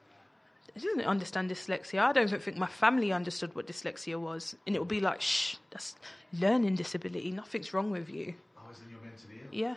I didn't understand dyslexia. I don't think my family understood what dyslexia was. And it would be like, shh, that's learning disability. Nothing's wrong with you. Oh, is you're mentally ill? Yeah.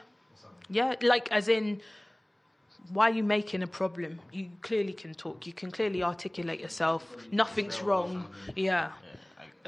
Yeah, like as in, why are you making a problem? You clearly can talk. You can clearly articulate yourself. Nothing's wrong. Yeah.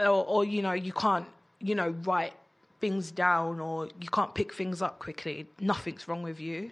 Or, or, you know, you can't, you know, write things down or you can't pick things up quickly. Nothing's wrong with you.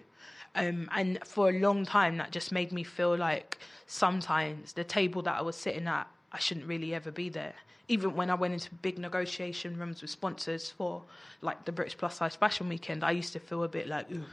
Um, and for a long time, that just made me feel like sometimes the table that I was sitting at, I shouldn't really ever be there. Even when I went into big negotiation rooms with sponsors for like the British Plus Size Fashion Weekend, I used to feel a bit like, ooh.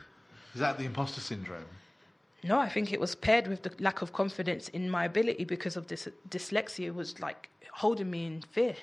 Is that the imposter syndrome? No, I think it was paired with the lack of confidence in my ability because of this dyslexia was like holding me in fear.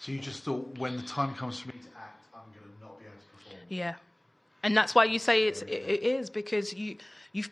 So you just thought, when the time comes for me to act, I'm going to not be able to perform. Yeah, and that's why you say it's it, it is because you you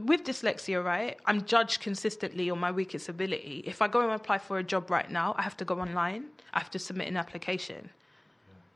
with dyslexia, right? I'm judged consistently on my weakest ability. If I go and apply for a job right now, I have to go online. I have to submit an application.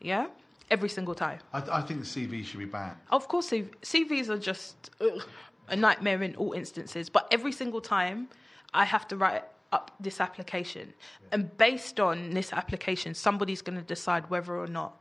Yeah, every single time. I, I think the CV should be banned. Of course, CVs are just ugh, a nightmare in all instances. But every single time, I have to write up this application, and based on this application, somebody's going to decide whether or not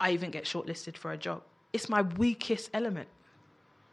I even get shortlisted for a job. It's my weakest element.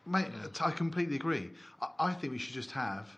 Mate, I completely agree. I, I think we should just have,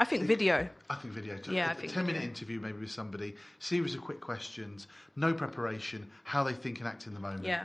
I think video. I think video, Yeah, a, I think 10 minute interview maybe with somebody, series of quick questions, no preparation, how they think and act in the moment. Yeah.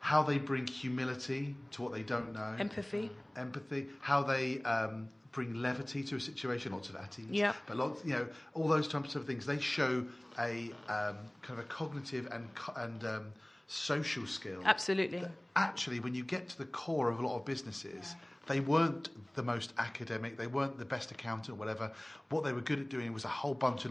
How they bring humility to what they don't know. Empathy. empathy, how they um, bring levity to a situation, lots of at ease. Yeah. But lots, you know, all those types of things. They show a um, kind of a cognitive and co- and um, social skill. Absolutely. Actually, when you get to the core of a lot of businesses, they weren't the most academic. They weren't the best accountant or whatever. What they were good at doing was a whole bunch of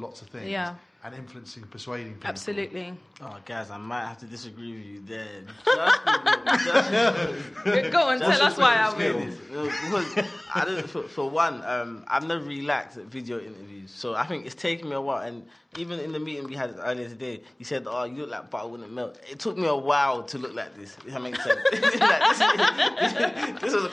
lots of things. Yeah. And influencing, persuading people. Absolutely. Oh, guys, I might have to disagree with you there. Just because, just, Go on, tell us why I because- will. No, because I don't. For, for one, um, I've never really at video interviews, so I think it's taken me a while. And even in the meeting we had earlier today, you said, "Oh, you look like butter wouldn't melt." It took me a while to look like this. If that makes sense. like, this, this is a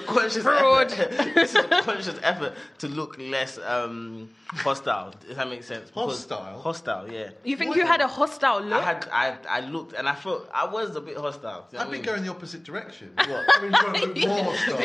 conscious Fraud. effort. this is a conscious effort to look less um, hostile. If that makes sense. Because- Hostile? Hostile, yeah. You think you had a hostile look? I had I I looked and I felt I was a bit hostile. Do you know I've been I going the opposite direction. What? I've been trying to look more hostile.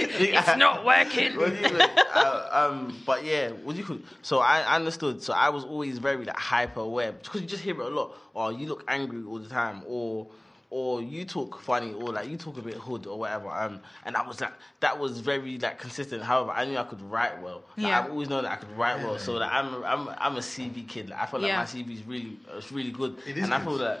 it's not working. What do you mean? uh, um, but yeah, what do you call? So I I understood. So I was always very like hyper aware because you just hear it a lot. Or you look angry all the time, or or you talk funny, or like you talk a bit hood or whatever. Um, and I was like that was very like consistent. However, I knew I could write well. Like, Yeah. I've always known that I could write well. So that I'm I'm I'm a CV kid. Like, I feel like Yeah. my CV is really it's really good. It is and I feel like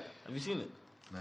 Have you seen it? No.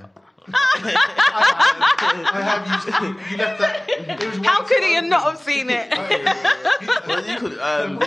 I have you, you left that. It was How could he side. not have seen it? well, you could. Um,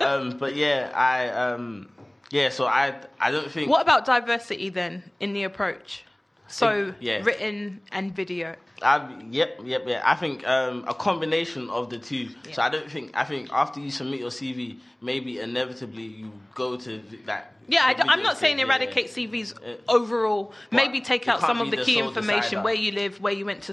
um, but yeah, I um, yeah. So I I don't think. What about diversity then in the approach? So Yeah. written and video. I, yep, yep, yeah. I think um, a combination of the two. So I don't think I think after you submit your CV, maybe inevitably you go to that. Yeah, I, am not saying eradicate yeah. CVs Uh, overall. but Maybe take out some of the the key information, decider. where you live, where you went to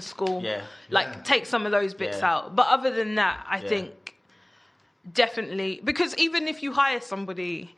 school. Yeah. Like Yeah. take some of those bits Yeah. out. But other than that, I Yeah. think definitely because even if you hire somebody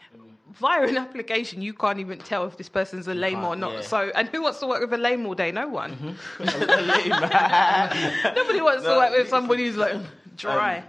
via an application, you can't even tell if this person's a lame or can't, yeah. So, and who wants to work with a lame all day? No one. Lame, man. Nobody wants to work with somebody who's like dry.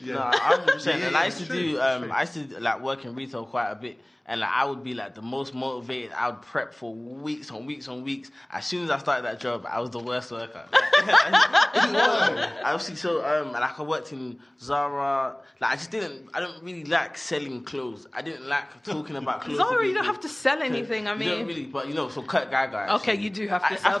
No, hundred percent. Yeah, And yeah, I used to true, do. Um. I used to like work in retail quite a bit, and like I would be like the most motivated. I would prep for weeks on weeks on weeks. As soon as I started that job, I was the worst worker. I obviously so um like I worked in Zara. Like I just didn't. I don't really like selling clothes. I didn't like talking about clothes. Zara, you don't have to sell anything. I You don't mean, really, but you know, so Kurt Geiger. Okay, you do have to I, sell I feel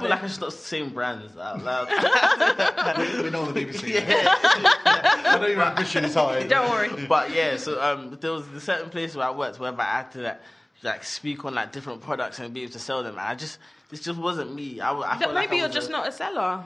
them. like I should stop saying brands out loud. We're not on the BBC. I know your ambition is high. don't worry. but yeah, so um, there was a certain place where I worked where I had to like, like speak on like different products and be able to sell them. And I just this just wasn't me. I That felt like maybe I you're was just a- not a seller.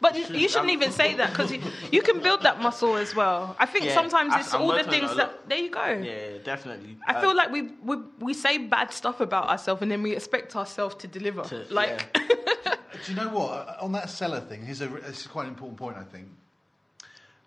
But Should- you shouldn't I'm- even say that because you, you can build that muscle as well. I think Yeah, sometimes it's I'm all the working on it things that. There you go. Yeah, definitely. I Uh, feel like we, we we say bad stuff about ourselves and then we expect ourselves to deliver. To- like, Do you know what? On that seller thing, here's a, this is quite an important point, I think.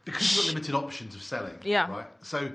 Because you've got limited options of selling, Yeah. right? So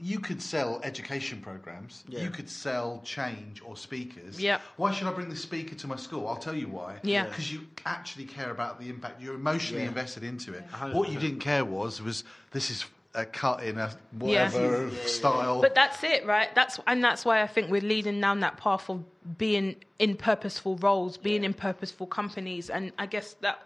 you could sell education programs, Yeah. you could sell change or speakers. Yeah. Why should I bring the speaker to my school? I'll tell you why. Yeah. Because you actually care about the impact. You're emotionally Yeah. invested into it. Yeah. What you didn't care was was this is a cut in a whatever style. but that's it, right? That's and that's why I think we're leading down that path of being in purposeful roles, being in purposeful companies, and I guess that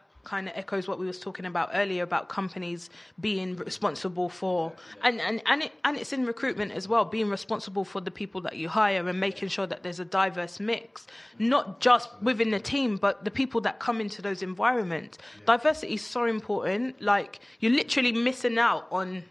kind of echoes what we was talking about earlier about companies being responsible for and and and, it, and it's in recruitment as well being responsible for the people that you hire and making sure that there's a diverse mix not just within the team but the people that come into those environments. Diversity is so important. Like you're literally missing out on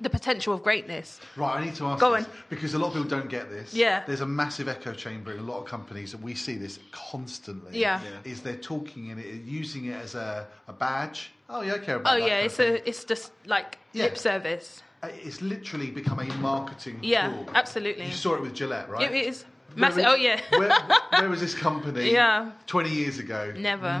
the potential of greatness Right, I need to ask Go this, on. because a lot of people don't get this. Yeah. There's a massive echo chamber in a lot of companies, and we see this constantly. Yeah. Yeah. Is they're talking in it, using it as a, a badge. Oh yeah, I care about. Oh that yeah, kind it's thing. a it's just like Yeah. lip service. Uh, It's literally become a marketing Yeah, tool. absolutely. You saw it with Gillette, right? It is Massive. was- Oh yeah. where, where was this company? Yeah. 20 years ago. Never.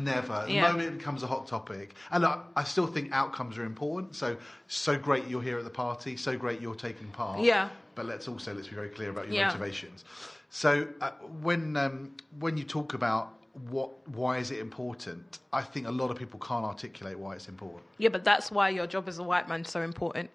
Never. The Yeah. moment it becomes a hot topic. And I, I still think outcomes are important. So, so great you're here at the party. So great you're taking part. Yeah. But let's also, let's be very clear about your Yeah. motivations. So uh, when, um, when you talk about what, why is it important, I think a lot of people can't articulate why it's important. Yeah, but that's why your job as a white man is so important.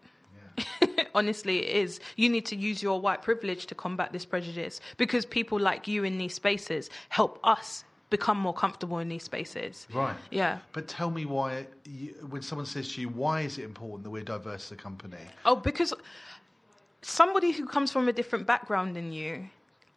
Honestly, it is. You need to use your white privilege to combat this prejudice because people like you in these spaces help us become more comfortable in these spaces. Right. Yeah. But tell me why, you, when someone says to you, why is it important that we're diverse as a company? Oh, because somebody who comes from a different background than you,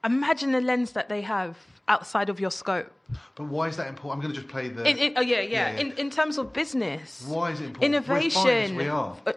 imagine the lens that they have outside of your scope. But why is that important? I'm going to just play the. In, in, oh yeah, yeah. Yeah, yeah. In in terms of business, Why is it important? We're fine as innovation. we are. Uh,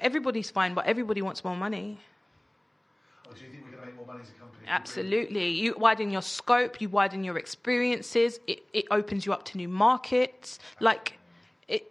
Everybody's fine, but everybody wants more money. Oh, do you think we're going to make more money as a company? Absolutely. You widen your scope, you widen your experiences, it, it opens you up to new markets. Like it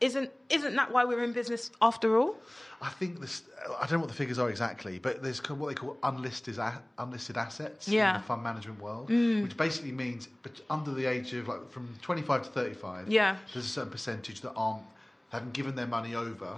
isn't isn't that why we're in business after all? I think this. I don't know what the figures are exactly, but there's what they call unlisted unlisted assets Yeah. Mm. in the fund management world, which basically means but under the age of like from 25 to 35, Yeah. there's a certain percentage that aren't haven't given their money over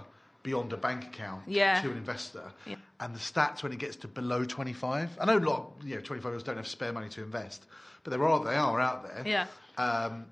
beyond a bank account Yeah. to an investor. Yeah. And the stats when it gets to below 25, I know a lot of you know 25 year olds don't have spare money to invest, but there are they are out there. Yeah. Um,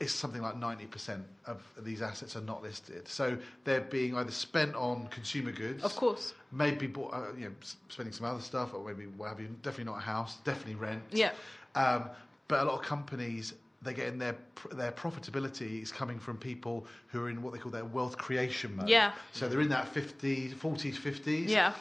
it's something like 90% of these assets are not listed. So they're being either spent on consumer goods. Of course. Maybe bought, uh, you know, spending some other stuff, or maybe what have you. Definitely not a house. Definitely rent. Yeah. Um, but a lot of companies, they're getting their their profitability is coming from people who are in what they call their wealth creation mode. Yeah. So they're in that 50s, 40s, 50s Yeah.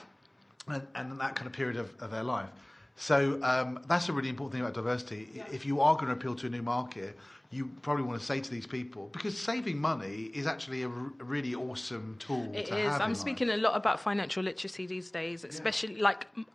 and, and that kind of period of, of their life. So um, that's a really important thing about diversity. I- If you are going to appeal to a new market, you probably want to say to these people because saving money is actually a, r- a really awesome tool. It to is. I'm in speaking a lot about financial literacy these days, especially like m-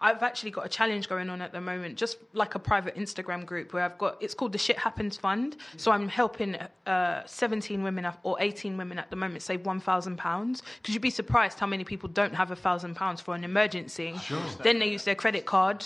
I've actually got a challenge going on at the moment, just like a private Instagram group where I've got it's called the Shit Happens Fund. So I'm helping uh, 17 women or 18 women at the moment save 1,000 pounds. Because you'd be surprised how many people don't have a thousand pounds for an emergency. Sure. Then they use their credit card.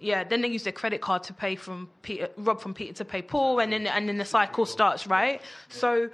Yeah, then they use their credit card to pay from Peter, Rob from Peter to pay Paul, and then and then the cycle starts, right? So,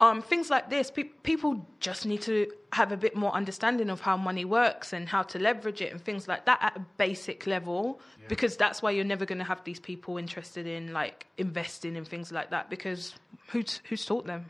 um, things like this, pe- people just need to have a bit more understanding of how money works and how to leverage it and things like that at a basic level. Because that's why you're never going to have these people interested in like investing in things like that. Because who's who's taught them?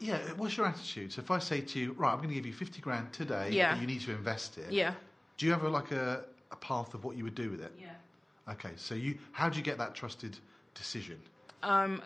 Yeah, what's your attitude? So if I say to you, right, I'm going to give you 50 grand today, Yeah. but you need to invest it. Yeah. Do you have a, like a, a path of what you would do with it? Yeah. Okay, so you how do you get that trusted decision? Um,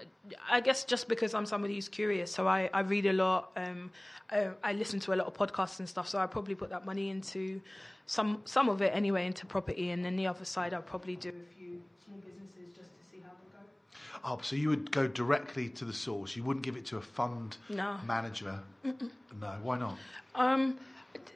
I guess just because I'm somebody who's curious, so I, I read a lot. Um, I, I listen to a lot of podcasts and stuff. So I probably put that money into some some of it anyway into property, and then the other side I'll probably do a few small businesses just to see how they go. Oh, so you would go directly to the source. You wouldn't give it to a fund No. manager. No, why not? Um,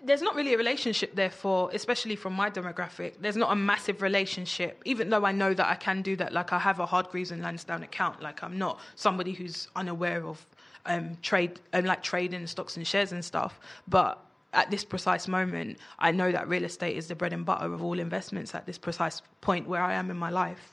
there's not really a relationship there for, especially from my demographic. There's not a massive relationship, even though I know that I can do that. Like I have a Hargreaves and Lansdown account. Like I'm not somebody who's unaware of um, trade, um, like trading stocks and shares and stuff. But at this precise moment, I know that real estate is the bread and butter of all investments at this precise point where I am in my life.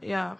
Yeah,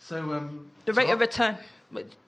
So um, the rate I- of return,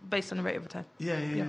based on the rate of return. Yeah, yeah, yeah. Yeah.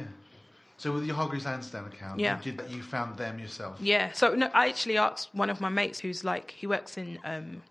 So with your Hargreaves Lansdown account, Yeah. you, did, you found them yourself. Yeah. So no, I actually asked one of my mates who's like he works in um,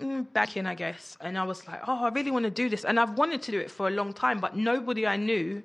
mm, banking, I guess, and I was like, oh, I really want to do this, and I've wanted to do it for a long time, but nobody I knew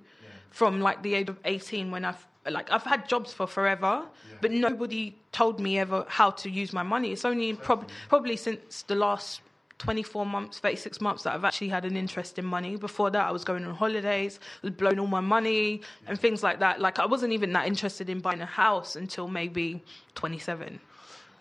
from like the age of eighteen when I've like I've had jobs for forever, but nobody told me ever how to use my money. It's only prob- probably since the last 24 months, 36 months that I've actually had an interest in money. Before that, I was going on holidays, was blowing all my money and things like that. Like, I wasn't even that interested in buying a house until maybe 27.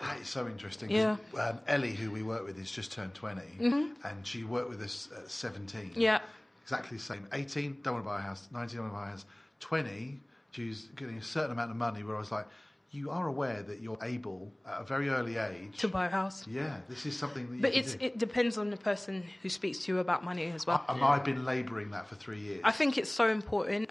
That is so interesting. Yeah. Um, Ellie, who we work with, has just turned 20, and she worked with us at 17. Yeah. Exactly the same. 18, don't want to buy a house. 19, don't want to buy a house. 20, she was getting a certain amount of money where I was like, you are aware that you're able, at a very early age, To buy a house. yeah, this is something that you But can it's, do. it depends on the person who speaks to you about money as well. I, and I've been labouring that for three years. I think it's so important.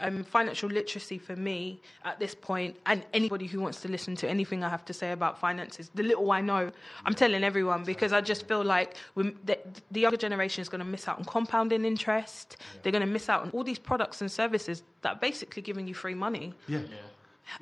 Um, financial literacy for me at this point, and anybody who wants to listen to anything I have to say about finances, the little I know, I'm telling everyone because I just feel like the, the younger generation is going to miss out on compounding interest. They're going to miss out on all these products and services that are basically giving you free money. yeah.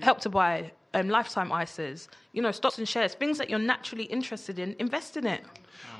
Help to buy um, lifetime ISAs, you know, stocks and shares, things that you're naturally interested in, invest in it.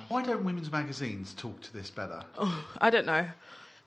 Why don't women's magazines talk to this better? I don't know.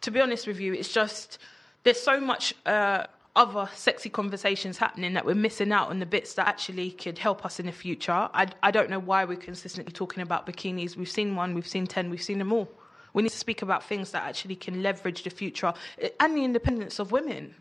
To be honest with you, it's just there's so much uh, other sexy conversations happening that we're missing out on the bits that actually could help us in the future. I, I don't know why we're consistently talking about bikinis. We've seen one, we've seen 10, we've seen them all. We need to speak about things that actually can leverage the future eh, and the independence of women.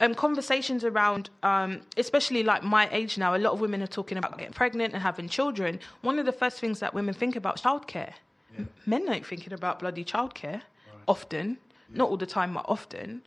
Um, conversations around, um, especially like my age now, a lot of women are talking about getting pregnant and having children. One of the first things that women think about is childcare. M- Men ain't thinking about bloody childcare often, not all the time, but often.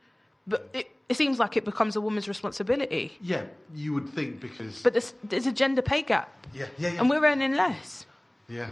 But it, it seems like it becomes a woman's responsibility. Yeah, you would think because. But there's, there's a gender pay gap, yeah, yeah, yeah. and we're earning less. yeah.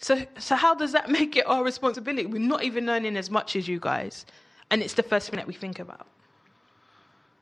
So, so how does that make it our responsibility? We're not even earning as much as you guys, and it's the first thing that we think about.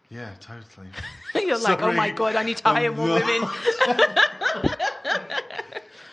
Yeah, totally. You're like, oh my god, I need to hire Um, more women.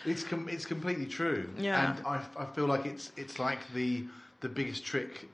It's com- it's completely true. Yeah. And I, I feel like it's it's like the the biggest trick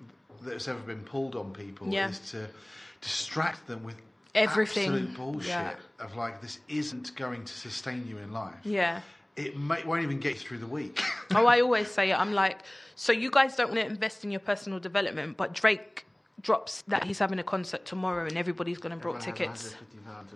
that's ever been pulled on people Yeah. is to distract them with Everything. absolute bullshit Yeah. of like this isn't going to sustain you in life. Yeah. It may, won't even get you through the week. Oh, I always say it. I'm like, so you guys don't want to invest in your personal development, but Drake drops that he's having a concert tomorrow and everybody's going to brought tickets.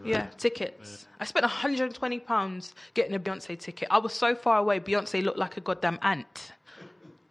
Yeah, tickets. I spent 120 pounds getting a Beyonce ticket. I was so far away. Beyonce looked like a goddamn ant.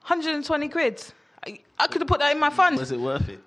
120 quid. I, I could have put that in my fund. Was it worth it?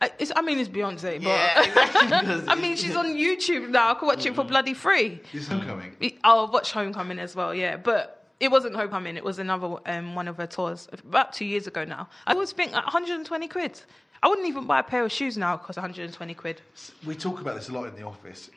I, it's, I mean, it's Beyonce, but exactly. I mean, she's on YouTube now. I could watch it for bloody free. Is homecoming? I'll watch Homecoming as well, yeah. But it wasn't Homecoming, it was another um, one of her tours about two years ago now. I always think like, 120 quid. I wouldn't even buy a pair of shoes now because 120 quid. We talk about this a lot in the office.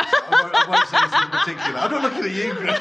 So I, won't, I won't say this in particular. I'm not looking at you, Greg.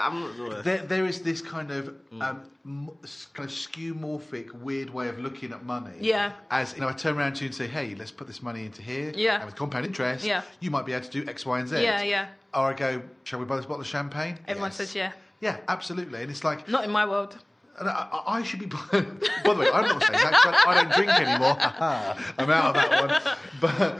I'm not sure. There, there is this kind of um, m- s- kind of skeuomorphic, weird way of looking at money. Yeah. As you know, I turn around to you and say, "Hey, let's put this money into here." Yeah. And with compound interest, Yeah. you might be able to do X, Y, and Z. Yeah, yeah. Or I go, "Shall we buy this bottle of champagne?" Everyone Yes. says yeah. Yeah, absolutely. And it's like, Not in my world. And I, I should be. By the way, I'm not saying that I, I don't drink anymore. I'm out of that one. But,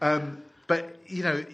um, but you know,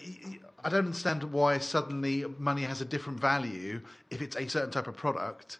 I don't understand why suddenly money has a different value if it's a certain type of product.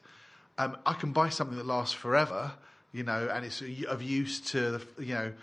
Um, I can buy something that lasts forever, you know, and it's of use to the, you know,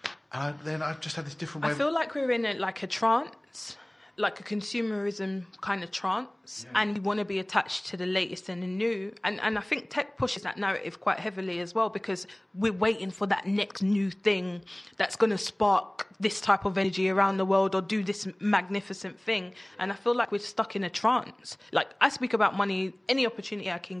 and I, then I've just had this different way. I feel like we're in a, like a trance, like a consumerism kind of trance, and you want to be attached to the latest and the new. And and I think tech pushes that narrative quite heavily as well because we're waiting for that next new thing that's going to spark this type of energy around the world or do this magnificent thing. And I feel like we're stuck in a trance. Like I speak about money, any opportunity I can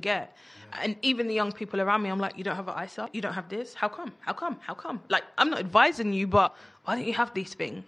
get. And even the young people around me, I'm like, you don't have an ISA, you don't have this. How come? How come? How come? Like, I'm not advising you, but why don't you have these things?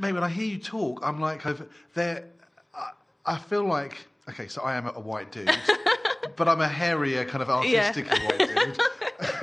Mate, when I hear you talk, I'm like, I've, there. I, I feel like okay, so I am a, white dude, but I'm a hairier kind of Yeah. artistic white dude.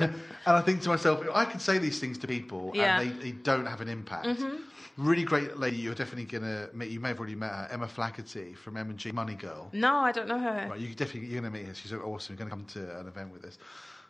and I think to myself, I can say these things to people, Yeah. and they, they don't have an impact. Mm-hmm. Really great lady, you're definitely gonna meet. You may have already met her, Emma Flaherty from M and G Money Girl. No, I don't know her. Right, you definitely you're gonna meet her. She's awesome. You're gonna come to an event with us.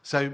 So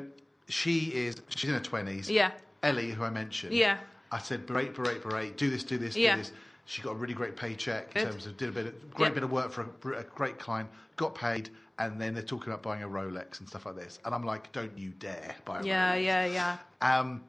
she is. She's in her twenties. Yeah. Ellie, who I mentioned. Yeah. I said berate, berate, berate. Do this, do this, Yeah. do this. She got a really great paycheck in Good. terms of did a bit of great Yeah. bit of work for a, a great client. Got paid, and then they're talking about buying a Rolex and stuff like this. And I'm like, don't you dare buy a Yeah, Rolex. yeah, yeah. Um,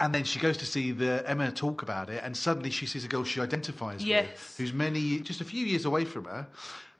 and then she goes to see the Emma talk about it, and suddenly she sees a girl she identifies Yes. with, who's many, just a few years away from her,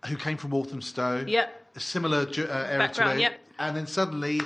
who came from Walthamstow, Yep. a similar uh, area to her, yep. and then suddenly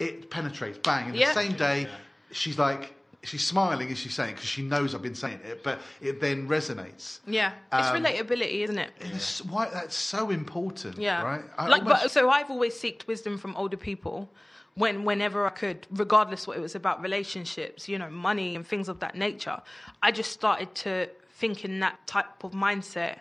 it penetrates, bang, in Yep. the same day, she's like, she's smiling as she's saying because she knows I've been saying it, but it then resonates. Yeah. It's Um, relatability, isn't it? It's why that's so important, Yeah. right? I like, almost- but, so I've always seeked wisdom from older people when whenever I could, regardless what it was about relationships, you know, money and things of that nature. I just started to think in that type of mindset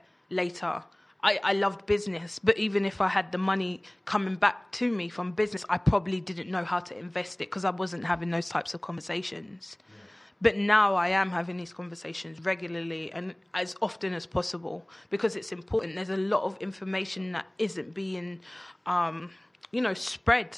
later. I, I loved business, but even if I had the money coming back to me from business, I probably didn't know how to invest it because I wasn't having those types of conversations. But now I am having these conversations regularly and as often as possible because it's important. There's a lot of information that isn't being, um, you know, spread.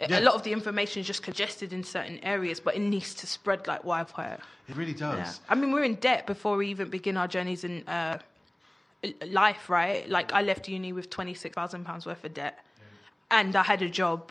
A- Yeah. A lot of the information is just congested in certain areas, but it needs to spread like wildfire. it really does. Yeah. I mean, we're in debt before we even begin our journeys in uh, life, right? Like, I left uni with £26,000 worth of debt, and I had a job,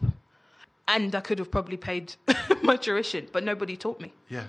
and I could have probably paid my tuition, but nobody taught me. Yeah,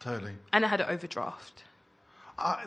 totally. And I had an overdraft. I,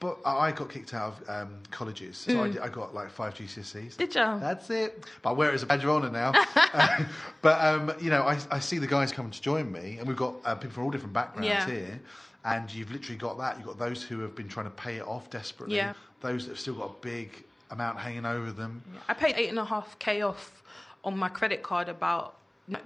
but I got kicked out of um, colleges, so I, did- I got like five GCSEs. Mm. Did ya? That's it. But I wear it as a badge of honour now. Uh, but um, you know, I, I see the guys coming to join me, and we've got uh, people from all different backgrounds Yeah. here. And you've literally got that. You've got those who have been trying to pay it off desperately. Yeah. Those that have still got a big amount hanging over them. I paid eight and a half K off on my credit card about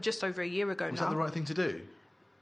just over a year ago Was now. that the right thing to do?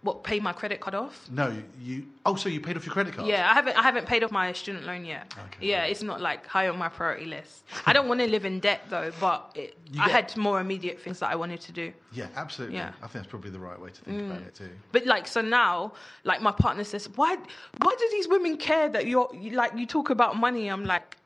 What, pay my credit card off? No, you. Oh, so you paid off your credit card? Yeah, I haven't. I haven't paid off my student loan yet. Okay. Yeah, it's not like high on my priority list. I don't want to live in debt though, but it, I had more immediate things that I wanted to do. Yeah, absolutely. Yeah. I think that's probably the right way to think about mm. it too. But like, so now, like my partner says, why, why do these women care that you're like you talk about money? I'm like,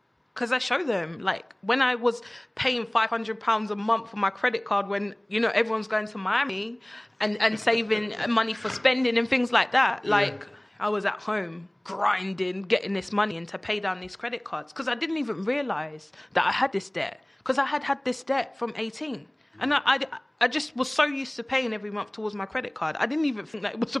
because I show them. Like when I was paying five hundred pounds a month for my credit card, when you know everyone's going to Miami and and saving money for spending and things like that. Like I was at home grinding, getting this money in to pay down these credit cards because I didn't even realize that I had this debt because I had had this debt from eighteen. And I, I, I just was so used to paying every month towards my credit card. I didn't even think that it was a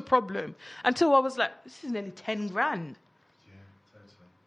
problem until I was like, this is nearly 10 grand.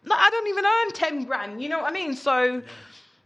Like, I don't even earn 10 grand, you know what I mean? So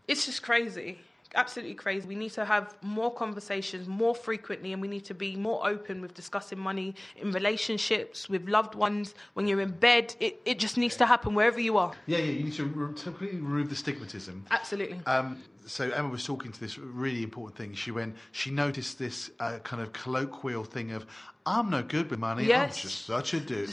it's just crazy. Absolutely crazy. We need to have more conversations more frequently, and we need to be more open with discussing money in relationships with loved ones. When you're in bed, it, it just needs to happen wherever you are. Yeah, yeah. You need to re- completely remove the stigmatism. Absolutely. Um, so Emma was talking to this really important thing. She went. She noticed this uh, kind of colloquial thing of, "I'm no good with money. Yes. I'm just such a dude." the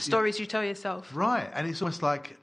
stories you tell yourself. Right, and it's almost like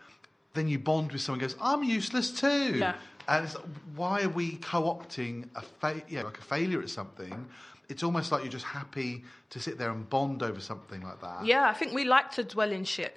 then you bond with someone. who Goes, I'm useless too. Yeah. And it's like, why are we co-opting a fa- yeah, like a failure at something? It's almost like you're just happy to sit there and bond over something like that. Yeah, I think we like to dwell in shit.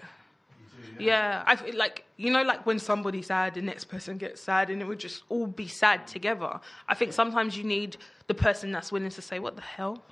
Yeah, I feel like you know, like when somebody's sad, the next person gets sad, and it would just all be sad together. I think sometimes you need the person that's willing to say, "What the hell?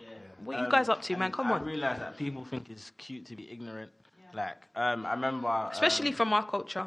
What are you Um, guys up to, man? and Come I on." realize that people think it's cute to be ignorant. Like, um, I remember, um, Especially from our culture.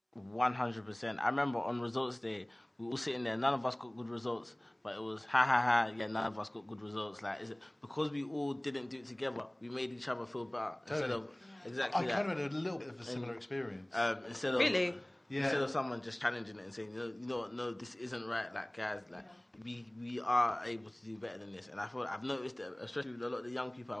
One hundred percent. I remember on results day, we were all sitting there. None of us got good results, but it was ha ha ha. Yeah, none of us got good results. Like, is it because we all didn't do it together? We made each other feel better instead of exactly I that. kind of had a little bit of a similar experience. um, instead of Really? Yeah. instead of someone just challenging it and saying, you know, you know what, no, this isn't right. Like guys, like we we are able to do better than this. And I feel I've noticed that, especially with a lot of the young people I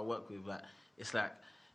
work with, like it's like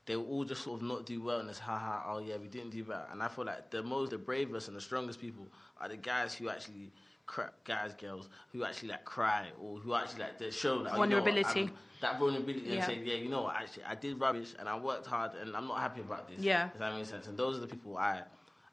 they will all just sort of not do well and it's ha ha oh yeah, we didn't do better. And I feel like the most, the bravest and the strongest people are the guys who actually. Cry, guys, girls who actually like cry or who actually like they show like, oh, you know Vulnerability. That vulnerability Yeah. and saying, yeah, you know what, actually, I did rubbish and I worked hard and I'm not happy about this. Yeah. Does that make sense? And those are the people I,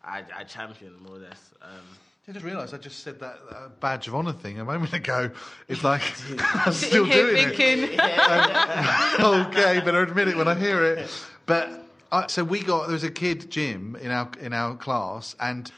I, I champion more or less. Um, I just realised I just said that uh, badge of honour thing a moment ago. It's like I'm still here doing it. thinking, okay, better admit it when I hear it. But I, so we got there was a kid Jim in our in our class, and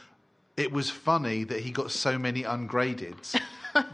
it was funny that he got so many ungraded,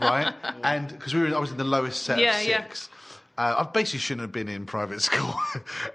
right? And because we were, I was in the lowest set Yeah, of yeah. six. Uh, I basically shouldn't have been in private school,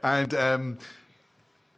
and. Um,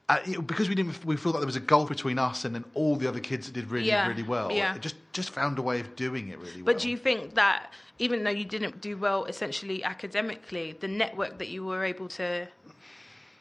uh, you because we didn't, we felt like there was a gulf between us and then all the other kids that did really, Yeah, really well. yeah. It just, just found a way of doing it really well. But do you think that even though you didn't do well essentially academically, the network that you were able to.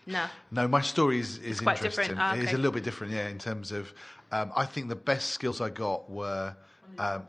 No. No, my story is, is quite interesting. different. Ah, It's a little bit different, yeah, in terms of. Um, I think the best skills I got were um,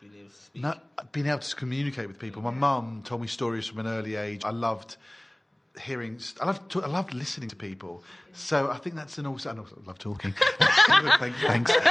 being able to speak. no, being able to communicate with people. My mum told me stories from an early age. I loved hearing. I loved. I loved listening to people. So I think that's an also. I also love talking. Thank- Thanks.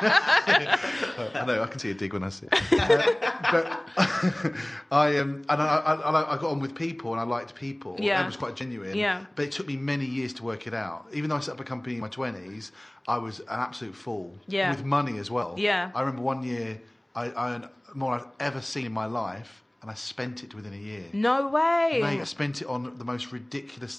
I know. I can see a dig when I see it. Uh, but I um, and I, I, I I got on with people and I liked people. Yeah. That was quite genuine. Yeah. But it took me many years to work it out. Even though I set up a company in my twenties, I was an absolute fool. Yeah. With money as well. Yeah. I remember one year I, I earned more I've ever seen in my life, and I spent it within a year. No way. Mate, I spent it on the most ridiculous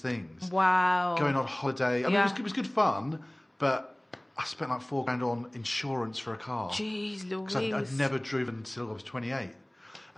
things. Wow. Going on holiday. I mean, it, was, it was good fun, but I spent like four grand on insurance for a car. Jeez Because I'd, I'd never driven until I was 28.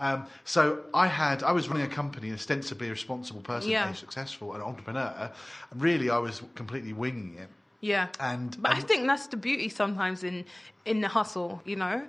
Um, so I had, I was running a company, an ostensibly a responsible person, Yeah. a successful, an entrepreneur. And really, I was completely winging it. Yeah. And But I think that's the beauty sometimes in in the hustle, you know,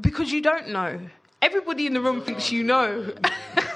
because you don't know. Everybody in the room thinks you know,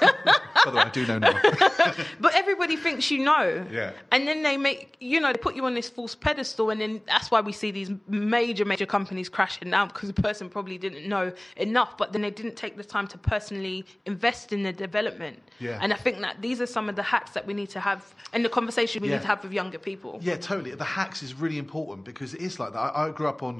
by the way, I do know now. but everybody thinks you know. Yeah. And then they make, you know, they put you on this false pedestal, and then that's why we see these major, major companies crashing down because the person probably didn't know enough, but then they didn't take the time to personally invest in the development. Yeah. And I think that these are some of the hacks that we need to have, and the conversation we Yeah. need to have with younger people. Yeah, totally. The hacks is really important because it is like that. I, I grew up on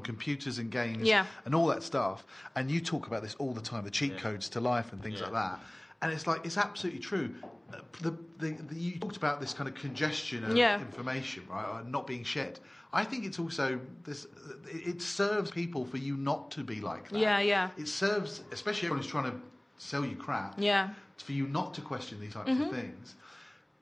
computers and games Yeah. and all that stuff, and you talk about this all the time, the cheat codes to life and things like that. And it's like it's absolutely true. Uh, The, the, the, you talked about this kind of congestion of Yeah. information, right, or not being shared. I think it's also this. It, it serves people for you not to be like that. Yeah, yeah. It serves, especially everyone who's trying to sell you crap. Yeah. For you not to question these types Mm-hmm. of things.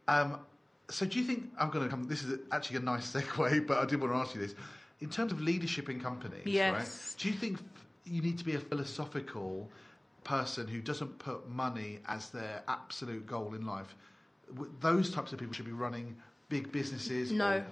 Um, so do you think I'm going to come? This is actually a nice segue, but I did want to ask you this. In terms of leadership in companies, Yes. right? Do you think you need to be a philosophical person who doesn't put money as their absolute goal in life? Those types of people should be running big businesses. No.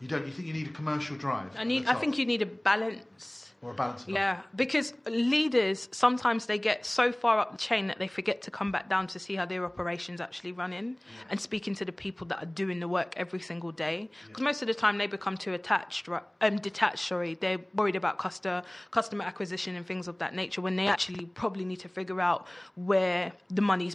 you don't. You think you need a commercial drive? I need. I think you need a balance. Or a balance. Yeah, because leaders sometimes they get so far up the chain that they forget to come back down to see how their operations actually run running and speaking to the people that are doing the work every single day. Because most of the time they become too attached, right? Um, detached. Sorry, they're worried about customer customer acquisition and things of that nature when they actually probably need to figure out where the money's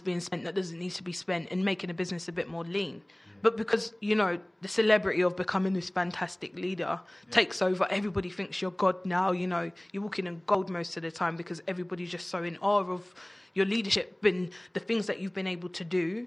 being spent that doesn't need to be spent and making a business a bit more lean. But because you know the celebrity of becoming this fantastic leader takes over, everybody thinks you're God now. You know you're walking in gold most of the time because everybody's just so in awe of your leadership and the things that you've been able to do.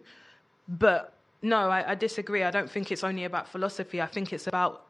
But no, I, I disagree. I don't think it's only about philosophy. I think it's about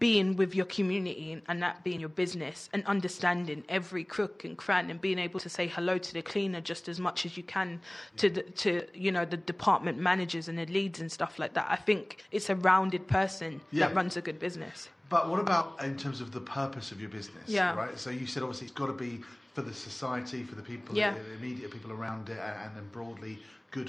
being with your community and, that being your business and understanding every crook and cran and being able to say hello to the cleaner just as much as you can to the, to you know the department managers and the leads and stuff like that. I think it's a rounded person Yeah. that runs a good business. But what about in terms of the purpose of your business? Yeah. Right. So you said obviously it's got to be for the society, for the people, Yeah. the immediate people around it, and, and then broadly good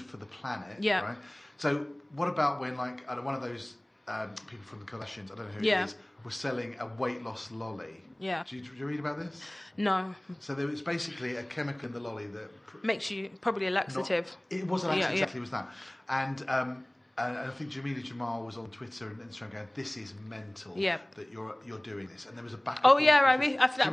for the planet. Yeah. Right. So what about when like one of those um, people from the Kardashians, I don't know who Yeah. it is, was selling a weight loss lolly. Yeah. Did you, did you read about this? No, So there was basically a chemical in the lolly that pr- makes you probably a not- laxative. it wasn't Yeah, yeah. exactly it was that, and um, and I think Jameela Jamil was on Twitter and Instagram going, "This is mental Yeah. that you're you're doing this," and there was a back. Oh yeah, I mean, I, that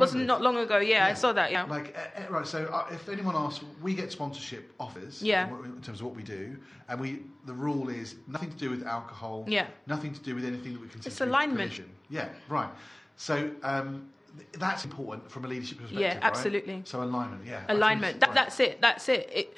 was remember not long ago. Yeah, I saw that. Yeah. Like uh, right, so uh, if anyone asks, we get sponsorship offers. Yeah. In, in terms of what we do, and we the rule is nothing to do with alcohol. Yeah. Nothing to do with anything that we consider. It's alignment. provision. Yeah. Right. So. Um, that's important from a leadership perspective. Yeah, right? absolutely. So alignment, yeah. Alignment. That, right. That's it. That's it. it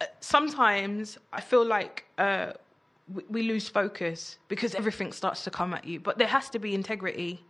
uh, sometimes I feel like uh, we, lose focus because everything starts to come at you. But there has to be integrity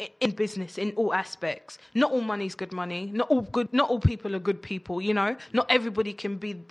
i in business in all aspects. Not all money's good money. Not all good. Not all people are good people. You know. Not everybody can be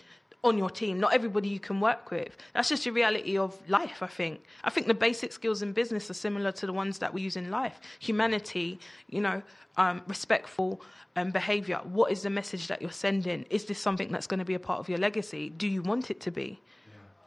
on your team. Not everybody you can work with. That's just the reality of life. I think. I think the basic skills in business are similar to the ones that we use in life. Humanity. You know. Um, respectful um, behavior. What is the message that you're sending? Is this something that's going to be a part of your legacy? Do you want it to be?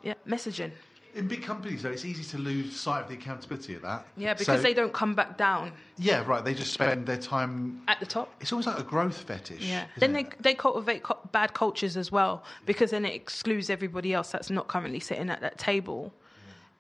Yeah, messaging. In big companies, though, it's easy to lose sight of the accountability of that. Yeah, because So- they don't come back down Yeah, right. They just spend their time. at the top. It's almost like a growth fetish. Yeah. Then they it? they cultivate co- bad cultures as well because then it excludes everybody else that's not currently sitting at that table.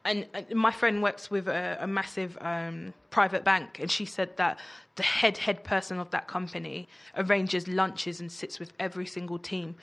And, and my friend works with a, a massive um, private bank, and she said that the head head person of that company arranges lunches and sits with every single team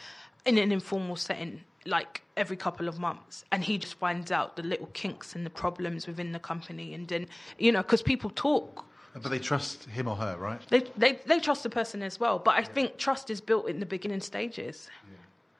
in an informal setting, like every couple of months, and he just finds out the little kinks and the problems within the company, and then you know because people talk But they trust him or her, right? they, they, they trust the person as well. But I think trust is built in the beginning stages.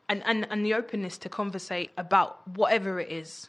And, and, and the openness to conversate about whatever it is,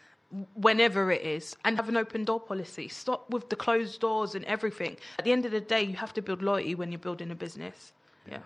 whenever it is, and have an open door policy. Stop with the closed doors and everything. At the end of the day, you have to build loyalty when you're building a business. Yeah.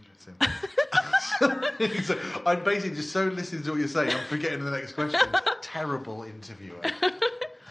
Interesting. so I'm basically just so listening to what you're saying, I'm forgetting the next question. Terrible interviewer.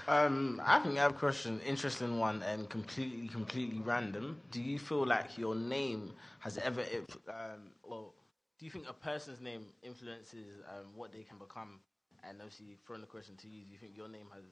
Um, I think I have a question, interesting one, and completely, completely random. Do you feel like your name has ever, um, well, do you think a person's name influences um, what they can become? And obviously, throwing the question to you, do you think your name has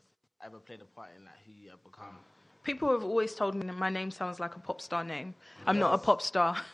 ever played a part in that who you have become? People have always told me that my name sounds like a pop star name. I'm not a pop star.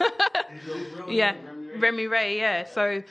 Yeah, Remi Ray. Yeah, so.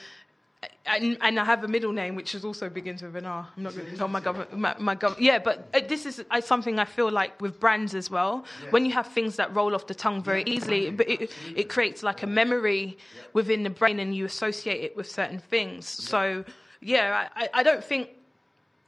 And, and I have a middle name which is also begins with an R. I'm not going to tell my government. My, my gov- yeah, but uh, this is uh, something I feel like with brands as well. When you have things that roll off the tongue very easily, but it, it creates like a memory within the brain, and you associate it with certain things. So yeah, I- I don't think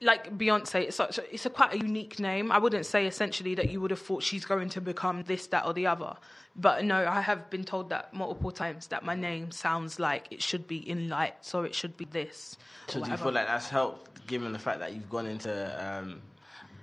like Beyonce, it's such a, it's a quite a unique name. I wouldn't say essentially that you would have thought she's going to become this, that, or the other. But no, I have been told that multiple times that my name sounds like it should be in lights or it should be this. So do you feel like that's helped, given the fact that you've gone into, um,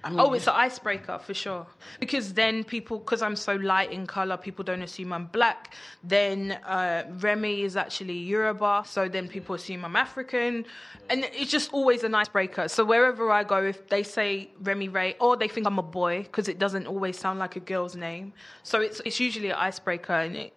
I mean, Oh, it's an icebreaker for sure. Because then people, because I'm so light in color, people don't assume I'm black. Then uh, Remi is actually Yoruba, so then people assume I'm African, and it's just always an icebreaker. So wherever I go, if they say Remi Ray, or they think I'm a boy, because it doesn't always sound like a girl's name, so it's it's usually an icebreaker, and it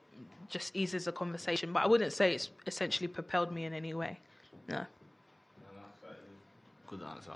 just eases the conversation. But I wouldn't say it's essentially propelled me in any way. No. Good answer.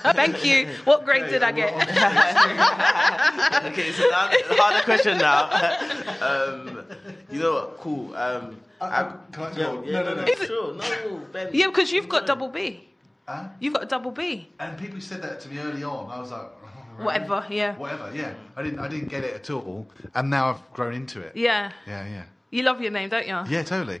Thank you. What grade did I get? okay, so now the harder question now. um, you know what? Cool. Um, I- I- can I- yeah, no, yeah, no, no, no. no, Is sure, no, Ben. yeah, because you've got double B. Huh? You've got a double B. And people said that to me early on. I was like, oh. Whatever, yeah. Whatever, yeah. I didn't, I didn't get it at all, and now I've grown into it. Yeah. yeah, yeah, You love your name, don't you? yeah. Totally.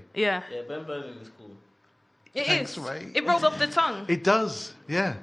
Yeah. Yeah, Ben Burnham is cool. It Thanks, is. mate. It rolls off the tongue. It does, yeah.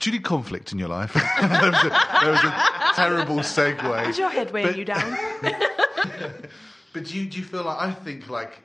Do you need conflict in your life? there, was a, there was a terrible segue. Is your head weighing But- you down? But do you, do you feel like I think like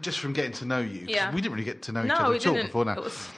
just from getting to know you? 'cause Yeah. We didn't really get to know each no, other we at all didn't. before now. It was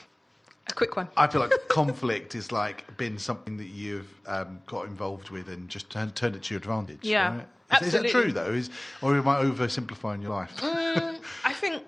a quick one. I feel like conflict is like been something that you've um, got involved with and just turned, turned it to your advantage. Yeah, right? Is, is that absolutely. true though? Is or am I oversimplifying your life? Mm, I think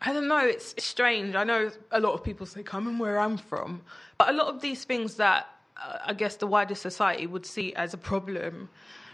I don't know. It's, strange. I know a lot of people say, "Come and where I'm from," but a lot of these things that uh, I guess the wider society would see as a problem.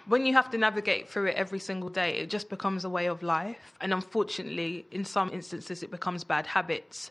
When you have to navigate through it every single day, it just becomes a way of life. And unfortunately, in some instances, it becomes bad habits,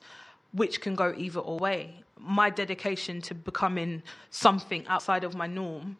which can go either or way. My dedication to becoming something outside of my norm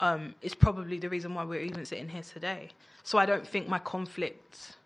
um, is probably the reason why we're even sitting here today. So I don't think my conflict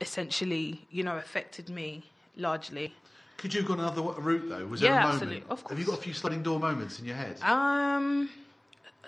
essentially, you know, affected me largely. Could you have gone another route though? Was Yeah, there a moment? absolutely, of course. Have you got a few sliding door moments in your head? Um,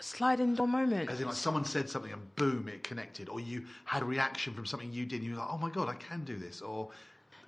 sliding door moment. As in, like someone said something and boom, it connected, or you had a reaction from something you did, and you were like, "Oh my god, I can do this," or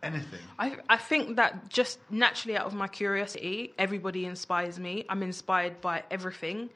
anything. I, I think that just naturally out of my curiosity, everybody inspires me. I'm inspired by everything.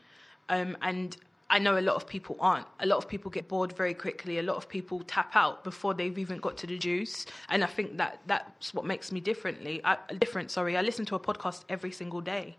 Um, and I know a lot of people aren't. A lot of people get bored very quickly. A lot of people tap out before they've even got to the juice. And I think that that's what makes me differently. I, different. Sorry, I listen to a podcast every single day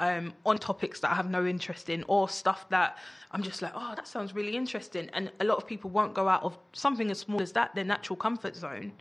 um, on topics that I have no interest in or stuff that I'm just like, oh, that sounds really interesting. And a lot of people won't go out of something as small as that, their natural comfort zone.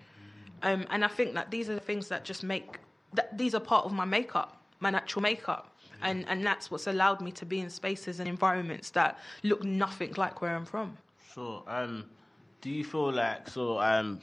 Um, and I think that these are the things that just make that these are part of my makeup, my natural makeup. And and that's what's allowed me to be in spaces and environments that look nothing like where I'm from. Sure. Um, do you feel like so? Um,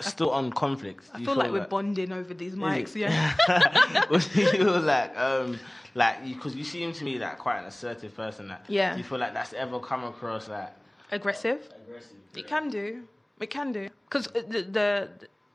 still on conflicts. I you feel like we're bonding over these mics, yeah. What do you feel like? Um, like because you, seem to me like quite an assertive person. Like, Yeah. Do you feel like that's ever come across like Aggressive. aggressive? It can do. It can do. Because the, the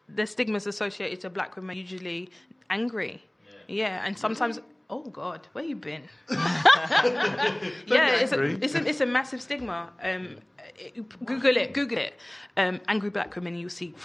the stigmas associated to black women are usually angry. Yeah, and sometimes. Oh God, where you been? yeah, it's a, it's a it's a massive stigma. Um, it- Google it. Google it. Um, angry black women. You'll see.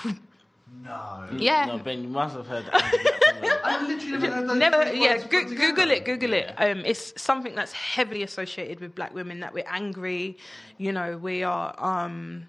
No. Yeah. No, Ben, you must have heard that. I literally never heard those Never, yeah. Go. Google it. Google it. Um, it's something that's heavily associated with black women. That we're angry, you know, we are, um,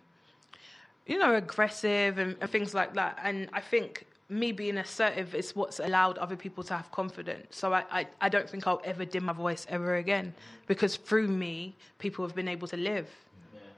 you know, aggressive and, and things like that. And I think me being assertive is what's allowed other people to have confidence. So I, I, I don't think I'll ever dim my voice ever again because through me, people have been able to live.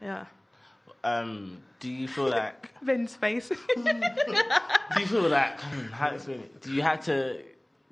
Yeah. um, do you feel like? Ben's face. Do you feel like? How to explain it? Do you had to?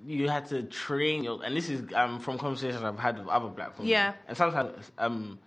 You had to train your, and this is um, from conversations I've had with other black women. Yeah. And sometimes um,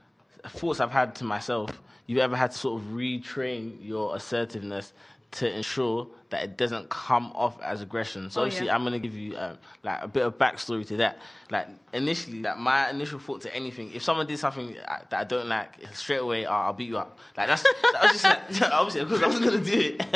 thoughts I've had to myself. You ever had to sort of retrain your assertiveness to ensure that it doesn't come off as aggression? So Oh, obviously, yeah. I'm going to give you um, like a bit of backstory to that. Like initially, like my initial thought to anything, if someone did something that I don't like, straight away, oh, I'll beat you up. Like that's that was just like, obviously because I was going to do it.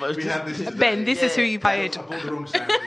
but it's We just, this. ben, this is who you I hired. bought the wrong sandwich.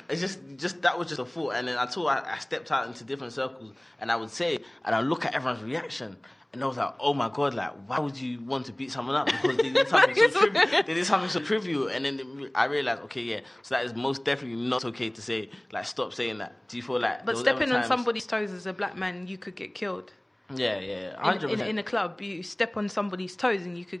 it's just, just that was just a thought, and then until I, I stepped out into different circles, and I would say, and I look at everyone's reaction, and I was like, oh my god, like why would you want to beat someone up because they did something so trivial? They did something so trivial, and then I realized, okay, yeah, so that is most definitely not okay to say. Like, stop saying that. Do you feel like? But there was stepping on times- somebody's toes as a black man, you could get killed. Yeah, yeah, in, hundred in, percent. in a club, you step on somebody's toes and you could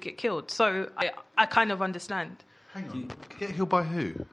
get killed. So I, I kind of understand. Hang on. Get killed by who?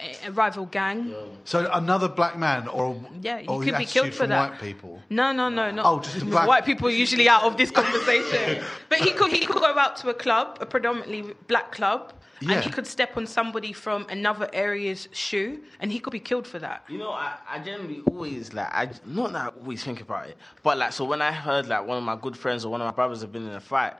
A, a rival gang. So another black man, or Yeah, you or could be killed for that. white people. No, no, no, no. Oh, just a black- White people are usually out of this conversation. but he could he could go out to a club, a predominantly black club, Yeah. and he could step on somebody from another area's shoe, and he could be killed for that. You know, I, I generally always like I not that I always think about it, but like so when I heard like one of my good friends or one of my brothers have been in a fight,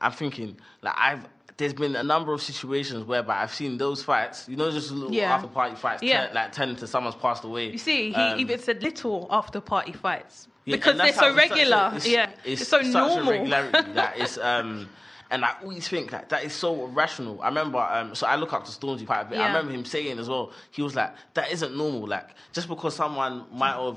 I'm thinking like I've there's been a number of situations whereby I've seen those fights, you know, just little Yeah. after party fights, Yeah. turn, like turn into someone's passed away. You see, he Um, even said little after party fights yeah, because they're so such a- regular. it's, yeah, it's, it's, so such normal. A regularity that it's um. And I always think like that is so irrational. I remember, um, so I look up to Stormzy quite a bit. I remember him saying as well. He was like, "That isn't normal. Like, just because someone might have,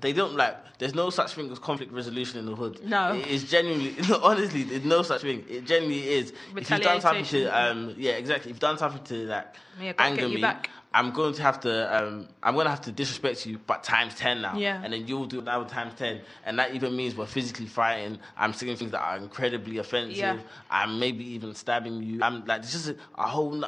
they don't like. There's no such thing as conflict resolution in the hood. No. it is genuinely, honestly, there's no such thing. It genuinely is. If you've done something to, um, yeah, exactly. If you've done something to like Yeah, anger me, back. I'm going to have to, um, I'm going to have to disrespect you, but times ten now. Yeah. And then you'll do that with times 10. And that even means we're physically fighting. I'm saying things that are incredibly offensive. Yeah. I'm maybe even stabbing you. I'm like, it's just a, a whole a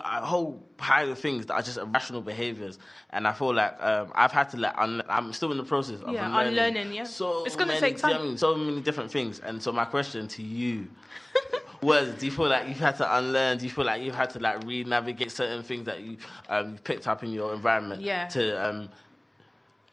whole pile of things that are just irrational behaviors. And I feel like um, I've had to, like, un- I'm still in the process of Yeah, unlearning. unlearning, yeah. So It's take do you know time. what I mean? So many different things. And so my question to you was do you feel like you've had to unlearn? Do you feel like you've had to like re-navigate certain things that you um, you've picked up in your environment Yeah. to um,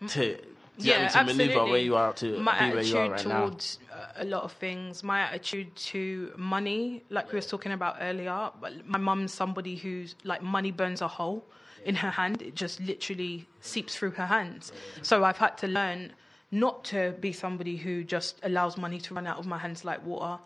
to yeah, to maneuver where you are to my be where you are right now? towards uh, a lot of things. My attitude to money, like we were talking about earlier. But my mum's somebody who's like money burns a hole in her hand. It just literally seeps through her hands. So I've had to learn not to be somebody who just allows money to run out of my hands like water.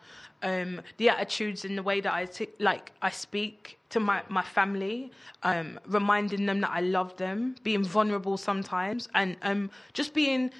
Um, the attitudes and the way that I t- like I speak to my, my family, um, reminding them that I love them, being vulnerable sometimes, and um, just being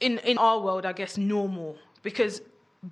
in in our world, I guess, normal because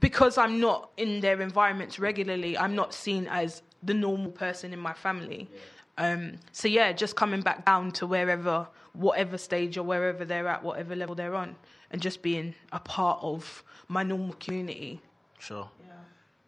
because I'm not in their environments regularly. I'm not seen as the normal person in my family. Um, so yeah, just coming back down to wherever, whatever stage or wherever they're at, whatever level they're on, and just being a part of my normal community. Sure.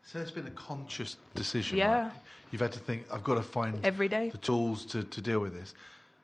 So it's been a conscious decision. Yeah. right? You've had to think, I've got to find Every day. the tools to, to deal with this.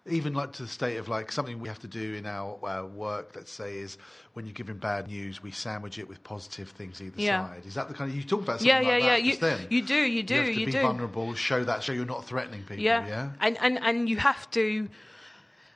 Even like to the state of like something we have to do in our uh, work, let's say, is when you're giving bad news, we sandwich it with positive things either Yeah. side. Is that the kind of, you talk about something Yeah, like yeah, that yeah. You then. you do, you do, You have to you be do. vulnerable, show that, show you're not threatening people. Yeah. Yeah. And, and, and you have to,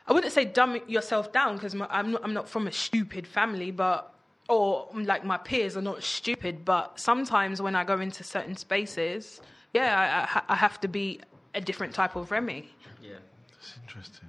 I wouldn't say dumb yourself down because I'm not, I'm not from a stupid family, but, or mm, like my peers are not stupid, but sometimes when I go into certain spaces, yeah, I, I, I have to be a different type of Remi. Yeah. That's interesting.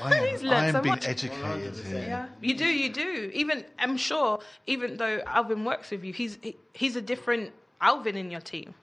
I am, I am so being much. educated here. Yeah, you do, you do. Even I'm sure, even though Alvin works with you, he's he, he's a different Alvin in your team,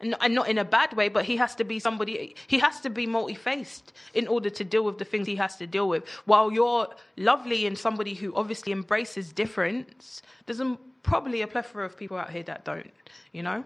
and, and not in a bad way. But he has to be somebody. He has to be multi-faced in order to deal with the things he has to deal with. While you're lovely and somebody who obviously embraces difference, there's a, probably a plethora of people out here that don't. You know,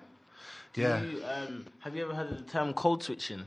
Do Yeah. You, um, have you ever heard of the term code switching?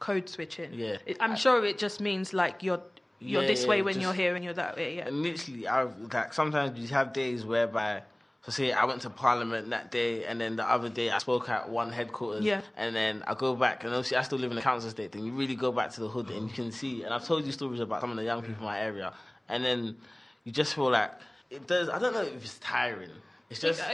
code switching. Yeah. I'm sure it just means like you're you're Yeah, this yeah, way when just- you're here and you're that way. Yeah. And literally, I like sometimes you have days whereby, so say I went to Parliament that day, and then the other day I spoke at one headquarters, Yeah. and then I go back, and obviously I still live in the council estate. Then you really go back to the hood, and you can see. And I've told you stories about some of the young people in my area, and then you just feel like it does. I don't know if it's tiring. It's just Uh, I-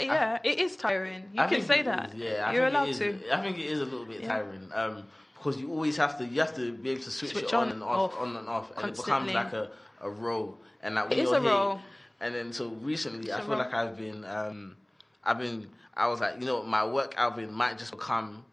yeah, it is tiring. You I can say it that. is, Yeah, I you're allowed to. I think it is a little bit Yeah. tiring um, because you always have to. You have to be able to switch, Switch it on, on, and off, off, on and off, and it becomes like a, a role. And like when It is you're a here, role. And then so recently, I feel like I've been, um, I've been. I was like, you know, my work I've been might just become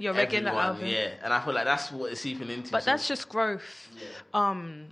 Your regular everyone, Alvin. Yeah, and I feel like that's what it's seeping into. But so- that's just growth. Yeah. Um,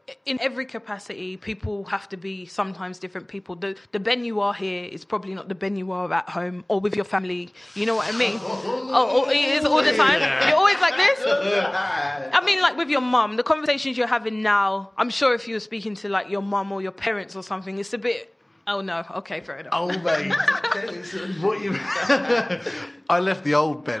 in every capacity, people have to be sometimes different people. The the Ben you are here is probably not the Ben you are at home or with your family. You know what I mean? oh, oh, it is all the time. You're always like this. I mean, like with your mum, the conversations you're having now. I'm sure if you were speaking to like your mum or your parents or something, it's a bit. Oh no. Okay, fair enough. Oh mate, what you? I left the old Ben.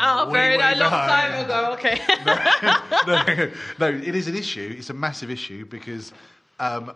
Oh, way, fair enough. A long behind. time ago. Okay. no, no, it is an issue. It's a massive issue because um,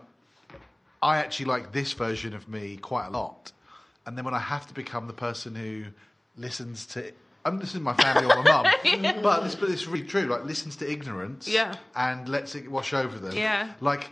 I actually like this version of me quite a lot, and then when I have to become the person who listens to. I'm listening to my family or my mum, but this, but it's really true. Like listens to ignorance, Yeah. and lets it wash over them. Yeah. like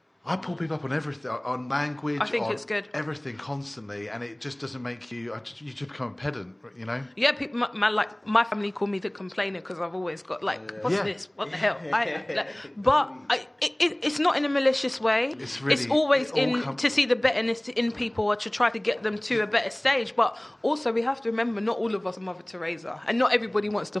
I pull people up on everything, on language. I think on it's good. Everything constantly, and it just doesn't make you. I just, you just become a pedant, you know. Yeah, people, my, my like my family call me the complainer because I've always got like, what's Yeah. this? What the hell? I, like, but I, it, it, it's not in a malicious way. It's really- always it in come- to see the betterness in people or to try to get them to a better stage. But also, we have to remember, not all of us are Mother Teresa, and not everybody wants to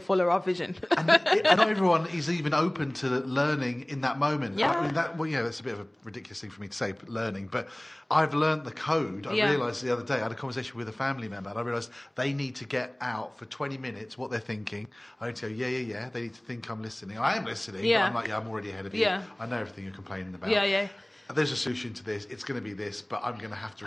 follow our vision. and, it- and not everyone is even open to learning in that moment. Yeah. I mean, that, well, yeah, that's a bit of a ridiculous thing for me to say, but learning. But I've learned the code. I Yeah. realised the other day, I had a conversation with a family member, and I realised they need to get out for 20 minutes what they're thinking. I need to go, yeah, yeah, yeah. They need to think I'm listening. I am listening, Yeah. I'm like, yeah, I'm already ahead of you. Yeah. I know everything you're complaining about. Yeah, yeah. There's a solution to this. It's going to be this, but I'm going to have to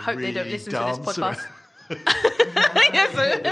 Hope really they don't listen to this podcast.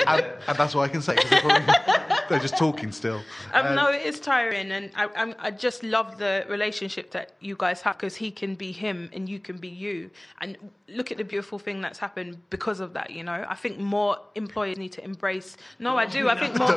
and, and that's all I can say because they're, just talking still. Um, no, it is tiring, and I, I'm, I just love the relationship that you guys have because he can be him and you can be you. And look at the beautiful thing that's happened because of that. You know, I think more employers need to embrace. No, I do. I think more.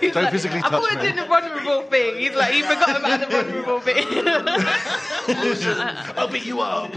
He's don't like, physically I thought touch we're me. the vulnerable thing. He's like, he forgot about the vulnerable bit. I'll beat you up.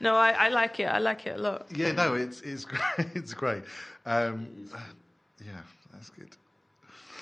no, I, I like it. I like it a lot. Yeah, no, it's it's great. It's great. Um, yeah, that's good.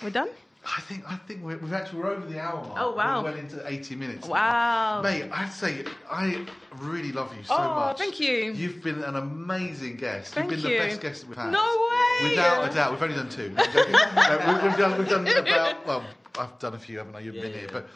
We're done. I think I think we're, we've actually we're over the hour mark. Oh, wow. We're well into eighty minutes. now. Wow. mate. I have to say I really love you so Oh, much. thank you. You've been an amazing guest. Thank You've been you. the best guest we've had. No way. Without a doubt, we've only done two. I'm joking. no, we, we've done we've done about well, I've done a few, haven't I? You've Yeah, been here, yeah. but.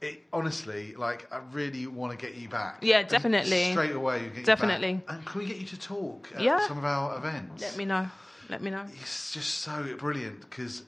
It, honestly, like I really want to get you back. Yeah, And definitely. Straight away, get you back. Definitely. And can we get you to talk at Yeah. some of our events? Let me know. Let me know. It's just so brilliant because.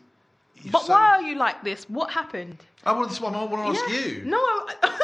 But why are you like this? What happened? I want this one. I want to ask Yeah. you. No. I-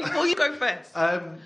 well, you go first. Um,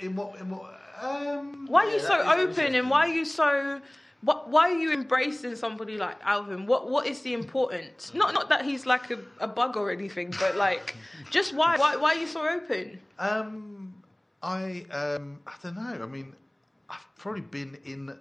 in what? In what? Um, Why are you Yeah, so open and why are you so what, why are you embracing somebody like Alvin? What what is the importance? Not not that he's like a, a bug or anything, but like just why why why are you so open? Um, I um, I don't know. I mean, I've probably been in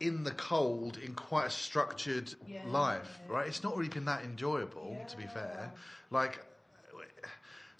in the cold in quite a structured Yeah. life, right? It's not really been that enjoyable, to be fair. Like,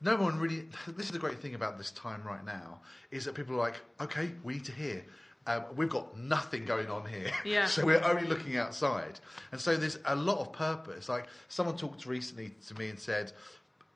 no one really. This is the great thing about this time right now is that people are like, okay, we need to hear. Um, we've got nothing going on here, Yeah. so we're only looking outside, and so there's a lot of purpose. Like someone talked recently to me and said,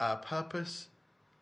uh, "Purpose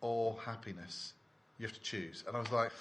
or happiness, you have to choose." And I was like,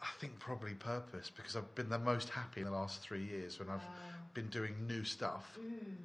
"I think probably purpose because I've been the most happy in the last three years when I've been doing new stuff." Mm.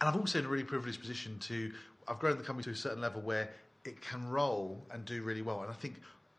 And I've also in a really privileged position to, I've grown the company to a certain level where it can roll and do really well. And I think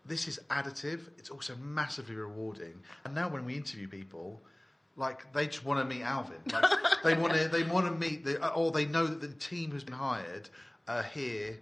this is additive. It's also massively rewarding. And now when we interview people, like they just want to meet Alvin. Like they want to, they want to meet the, or they know that the team who's been hired are here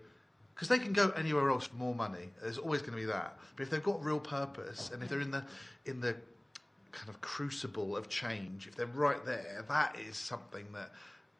because they can go anywhere else for more money. There's always going to be that. But if they've got real purpose and if they're in the, in the kind of crucible of change, if they're right there, that is something that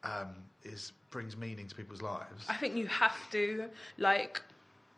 um, is brings meaning to people's lives. I think you have to like.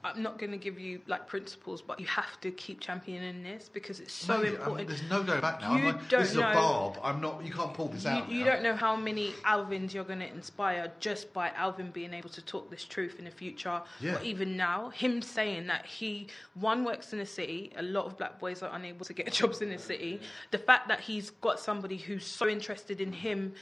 I'm not going to give you like principles, but you have to keep championing this because it's so Mate, I mean, important. there's no going back now. I'm You like, don't this is know- a barb. I'm not. You can't pull this you, out. you now. don't know how many Alvins you're going to inspire just by Alvin being able to talk this truth in the future. Yeah. Or even now, him saying that he, one, works in the city. A lot of black boys are unable to get jobs in the city. The fact that he's got somebody who's so interested in him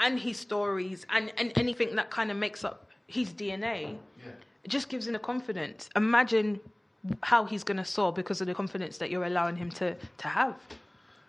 and his stories and, and anything that kind of makes up his DNA, Yeah. It just gives him the confidence. Imagine how he's going to soar because of the confidence that you're allowing him to, to have.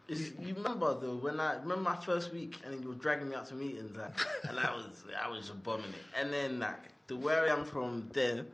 It's, you remember though when I remember my first week and you were dragging me out to meetings like, and I was I was just bombing it. And then like the where I am from then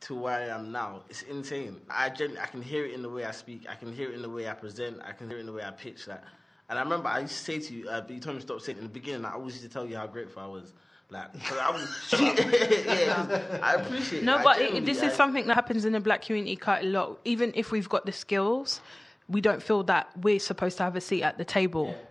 to where I am now it's insane. I gen- I can hear it in the way I speak. I can hear it in the way I present. I can hear it in the way I pitch that and I remember I used to say to you uh, but you told me to stop saying in the beginning I always used to tell you how grateful I was like 'cause I was yeah 'cause I appreciate No, it. I but it, this I- is something that happens in the black community quite a lot. Even if we've got the skills, we don't feel that we're supposed to have a seat at the table. Yeah.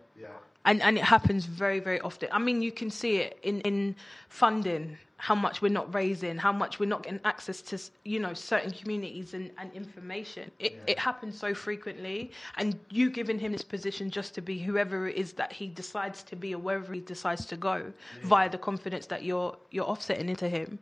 And, and it happens very, very often. I mean, you can see it in, in funding, how much we're not raising, how much we're not getting access to, you know, certain communities and, and information. It, it happens so frequently. And you giving him this position just to be whoever it is that he decides to be or wherever he decides to go via the confidence that you're, you're offsetting into him.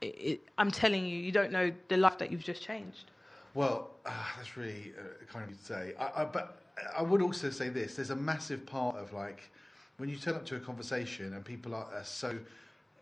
It, it, I'm telling you, you don't know the life that you've just changed. Well, uh, that's really uh, kind of you to say. I, I, but I would also say this: there's a massive part of like when you turn up to a conversation and people are, are so,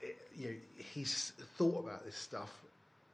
eh, you know, he's thought about this stuff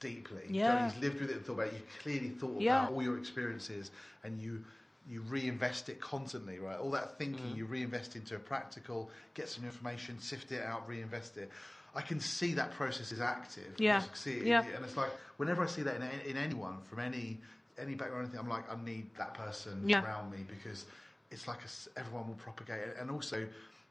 deeply. You Yeah. he's lived with it and thought about it. You've clearly thought Yeah. about all your experiences and you you reinvest it constantly, right? All that thinking Mm. you reinvest into a practical, get some information, sift it out, reinvest it. I can see that process is active. Yeah. See it, Yeah. and it's like whenever I see that in, in anyone from any any background, or anything, I'm like, I need that person Yeah. around me because it's like a everyone will propagate it, and also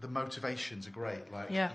the motivations are great. Like, Yeah.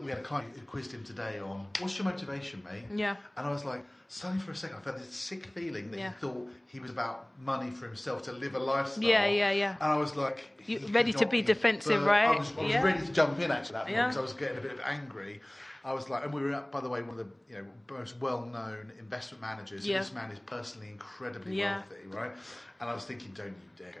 we had a client who quizzed him today on what's your motivation, mate? Yeah. And I was like, suddenly for a second, I felt this sick feeling that Yeah. he thought he was about money for himself to live a lifestyle. Yeah, yeah, yeah. And I was like, You- ready to be defensive, right? I was, I was Yeah. ready to jump in actually at that point Yeah. because I was getting a bit of angry. I was like, and we were at, by the way, one of the you know most well-known investment managers. Yeah. And this man is personally incredibly Yeah. wealthy, right? And I was thinking, don't you dare go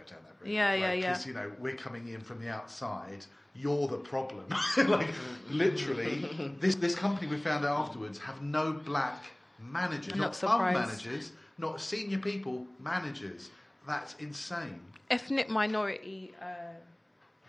down that route. Yeah, yeah, yeah. Because you know we're coming in from the outside. You're the problem. like literally, this this company we found out afterwards have no black managers, I'm not not fund managers, not senior people, managers. That's insane. ethnic minority uh,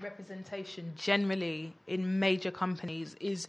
representation generally in major companies is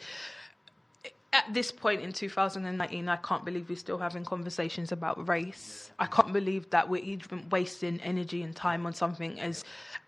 at this point in 2019, I can't believe we're still having conversations about race. I can't believe that we're even wasting energy and time on something as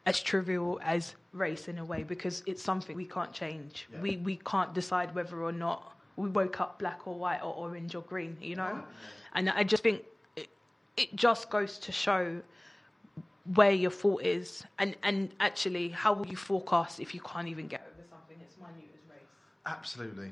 as trivial as race in a way because it's something we can't change. Yeah. We we can't decide whether or not we woke up black or white or orange or green, you know? And I just think it, it just goes to show where your fault is and, and actually how will you forecast if you can't even get over something as minute as race. Absolutely.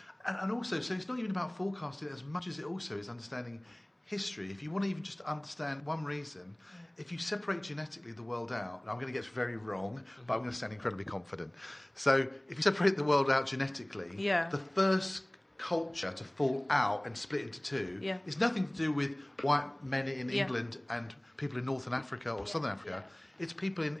And, and also, so it's not even about forecasting as much as it also is understanding history. If you want to even just understand one reason, if you separate genetically the world out, and I'm going to get very wrong, but I'm going to sound incredibly confident. So if you separate the world out genetically, Yeah. the first culture to fall out and split into two Yeah. is nothing to do with white men in Yeah. England and people in Northern Africa or Southern Africa. It's people in,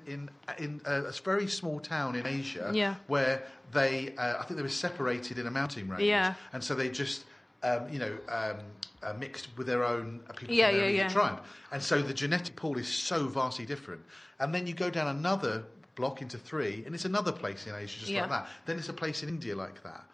in, in a, very small town in Asia Yeah. where they, uh, I think they were separated in a mountain range. Yeah. And so they just, um, you know, um, uh, mixed with their own uh, people Yeah, from their yeah, yeah. tribe. And so the genetic pool is so vastly different. And then you go down another block into three, and it's another place in Asia just Yeah. like that. Then it's a place in India like that.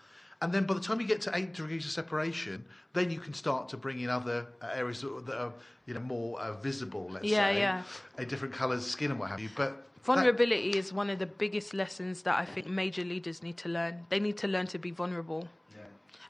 And then by the time you get to eight degrees of separation, then you can start to bring in other uh, areas that, that are, you know, more uh, visible. Let's Yeah, say, yeah. a different colours, skin, and what have you. But Vulnerability is one of the biggest lessons that I think major leaders need to learn. They need to learn to be vulnerable.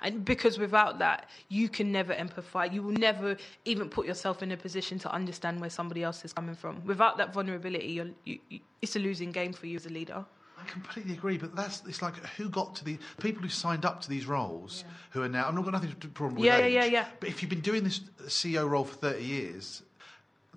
And because without that, you can never empathize. You will never even put yourself in a position to understand where somebody else is coming from. Without that vulnerability, you're, you, you, it's a losing game for you as a leader. I completely agree, but that's it's like who got to the people who signed up to these roles who are now. I'm not got nothing to do problem with Yeah, yeah, age, yeah, yeah. But if you've been doing this uh, CEO role for 30 years,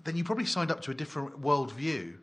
then you probably signed up to a different worldview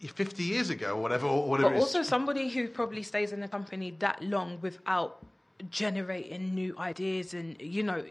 50 years ago or whatever. Or whatever But also somebody who probably stays in the company that long without generating new ideas and you know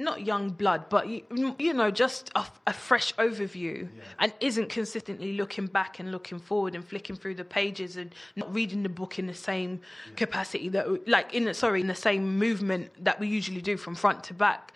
not young blood but you, you know just a, a fresh overview and isn't consistently looking back and looking forward and flicking through the pages and not reading the book in the same capacity that like in the, sorry in the same movement that we usually do from front to back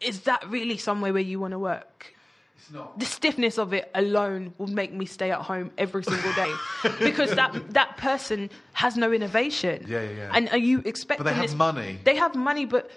is that really somewhere where you want to work It's not. the stiffness of it alone will make me stay at home every single day because that that person has no innovation. Yeah, yeah, yeah. And are you expecting? But they have this- money. They have money, but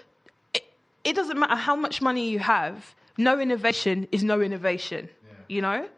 it, doesn't matter how much money you have. No innovation is no innovation. You know.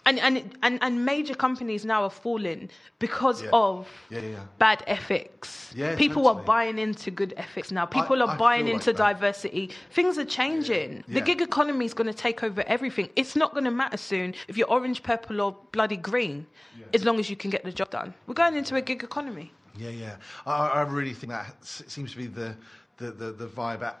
And, and and and major companies now are falling because Yeah. of Yeah, yeah, yeah. bad ethics. Yeah, People are buying into good ethics now. People I are buying into like diversity. Things are changing. The Yeah. gig economy is going to take over everything. It's not going to matter soon if you're orange, purple, or bloody green, as long as you can get the job done. We're going into a gig economy. Yeah, yeah. I, I really think that seems to be the, the, the, the vibe. At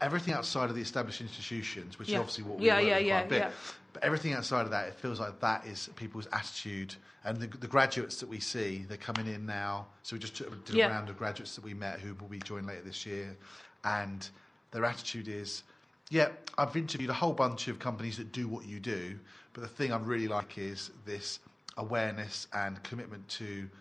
everything outside of the established institutions, which Yeah. is obviously what we Yeah, work yeah, with yeah, quite a bit. yeah. But everything outside of that, it feels like that is people's attitude. And the, the graduates that we see, they're coming in now. So we just took, did a round of graduates that we met who will be joining later this year. And their attitude is, yeah, I've interviewed a whole bunch of companies that do what you do. But the thing I really like is this awareness and commitment to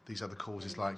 these other causes like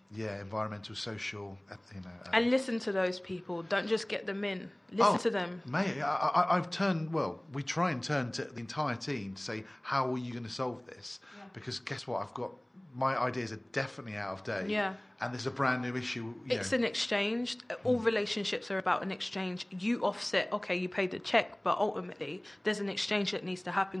yeah, environmental, social, you know. uh, And listen to those people. Don't just get them in. Listen oh, to them. Mate, I, I, I've turned. Well, we try and turn to the entire team to say, how are you going to solve this? Because guess what? I've got my ideas are definitely out of date. Yeah. And there's a brand new issue. You It's know. an exchange. All relationships are about an exchange. You offset, okay, you paid the check, but ultimately there's an exchange that needs to happen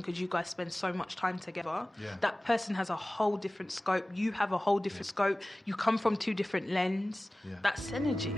because you guys spend so much time together. Yeah. That person has a whole different scope. You have a whole different scope. You come from two different lens. Yeah. That's synergy.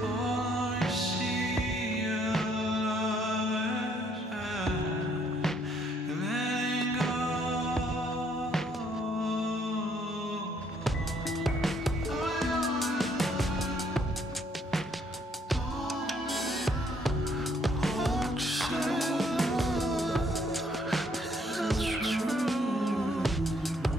For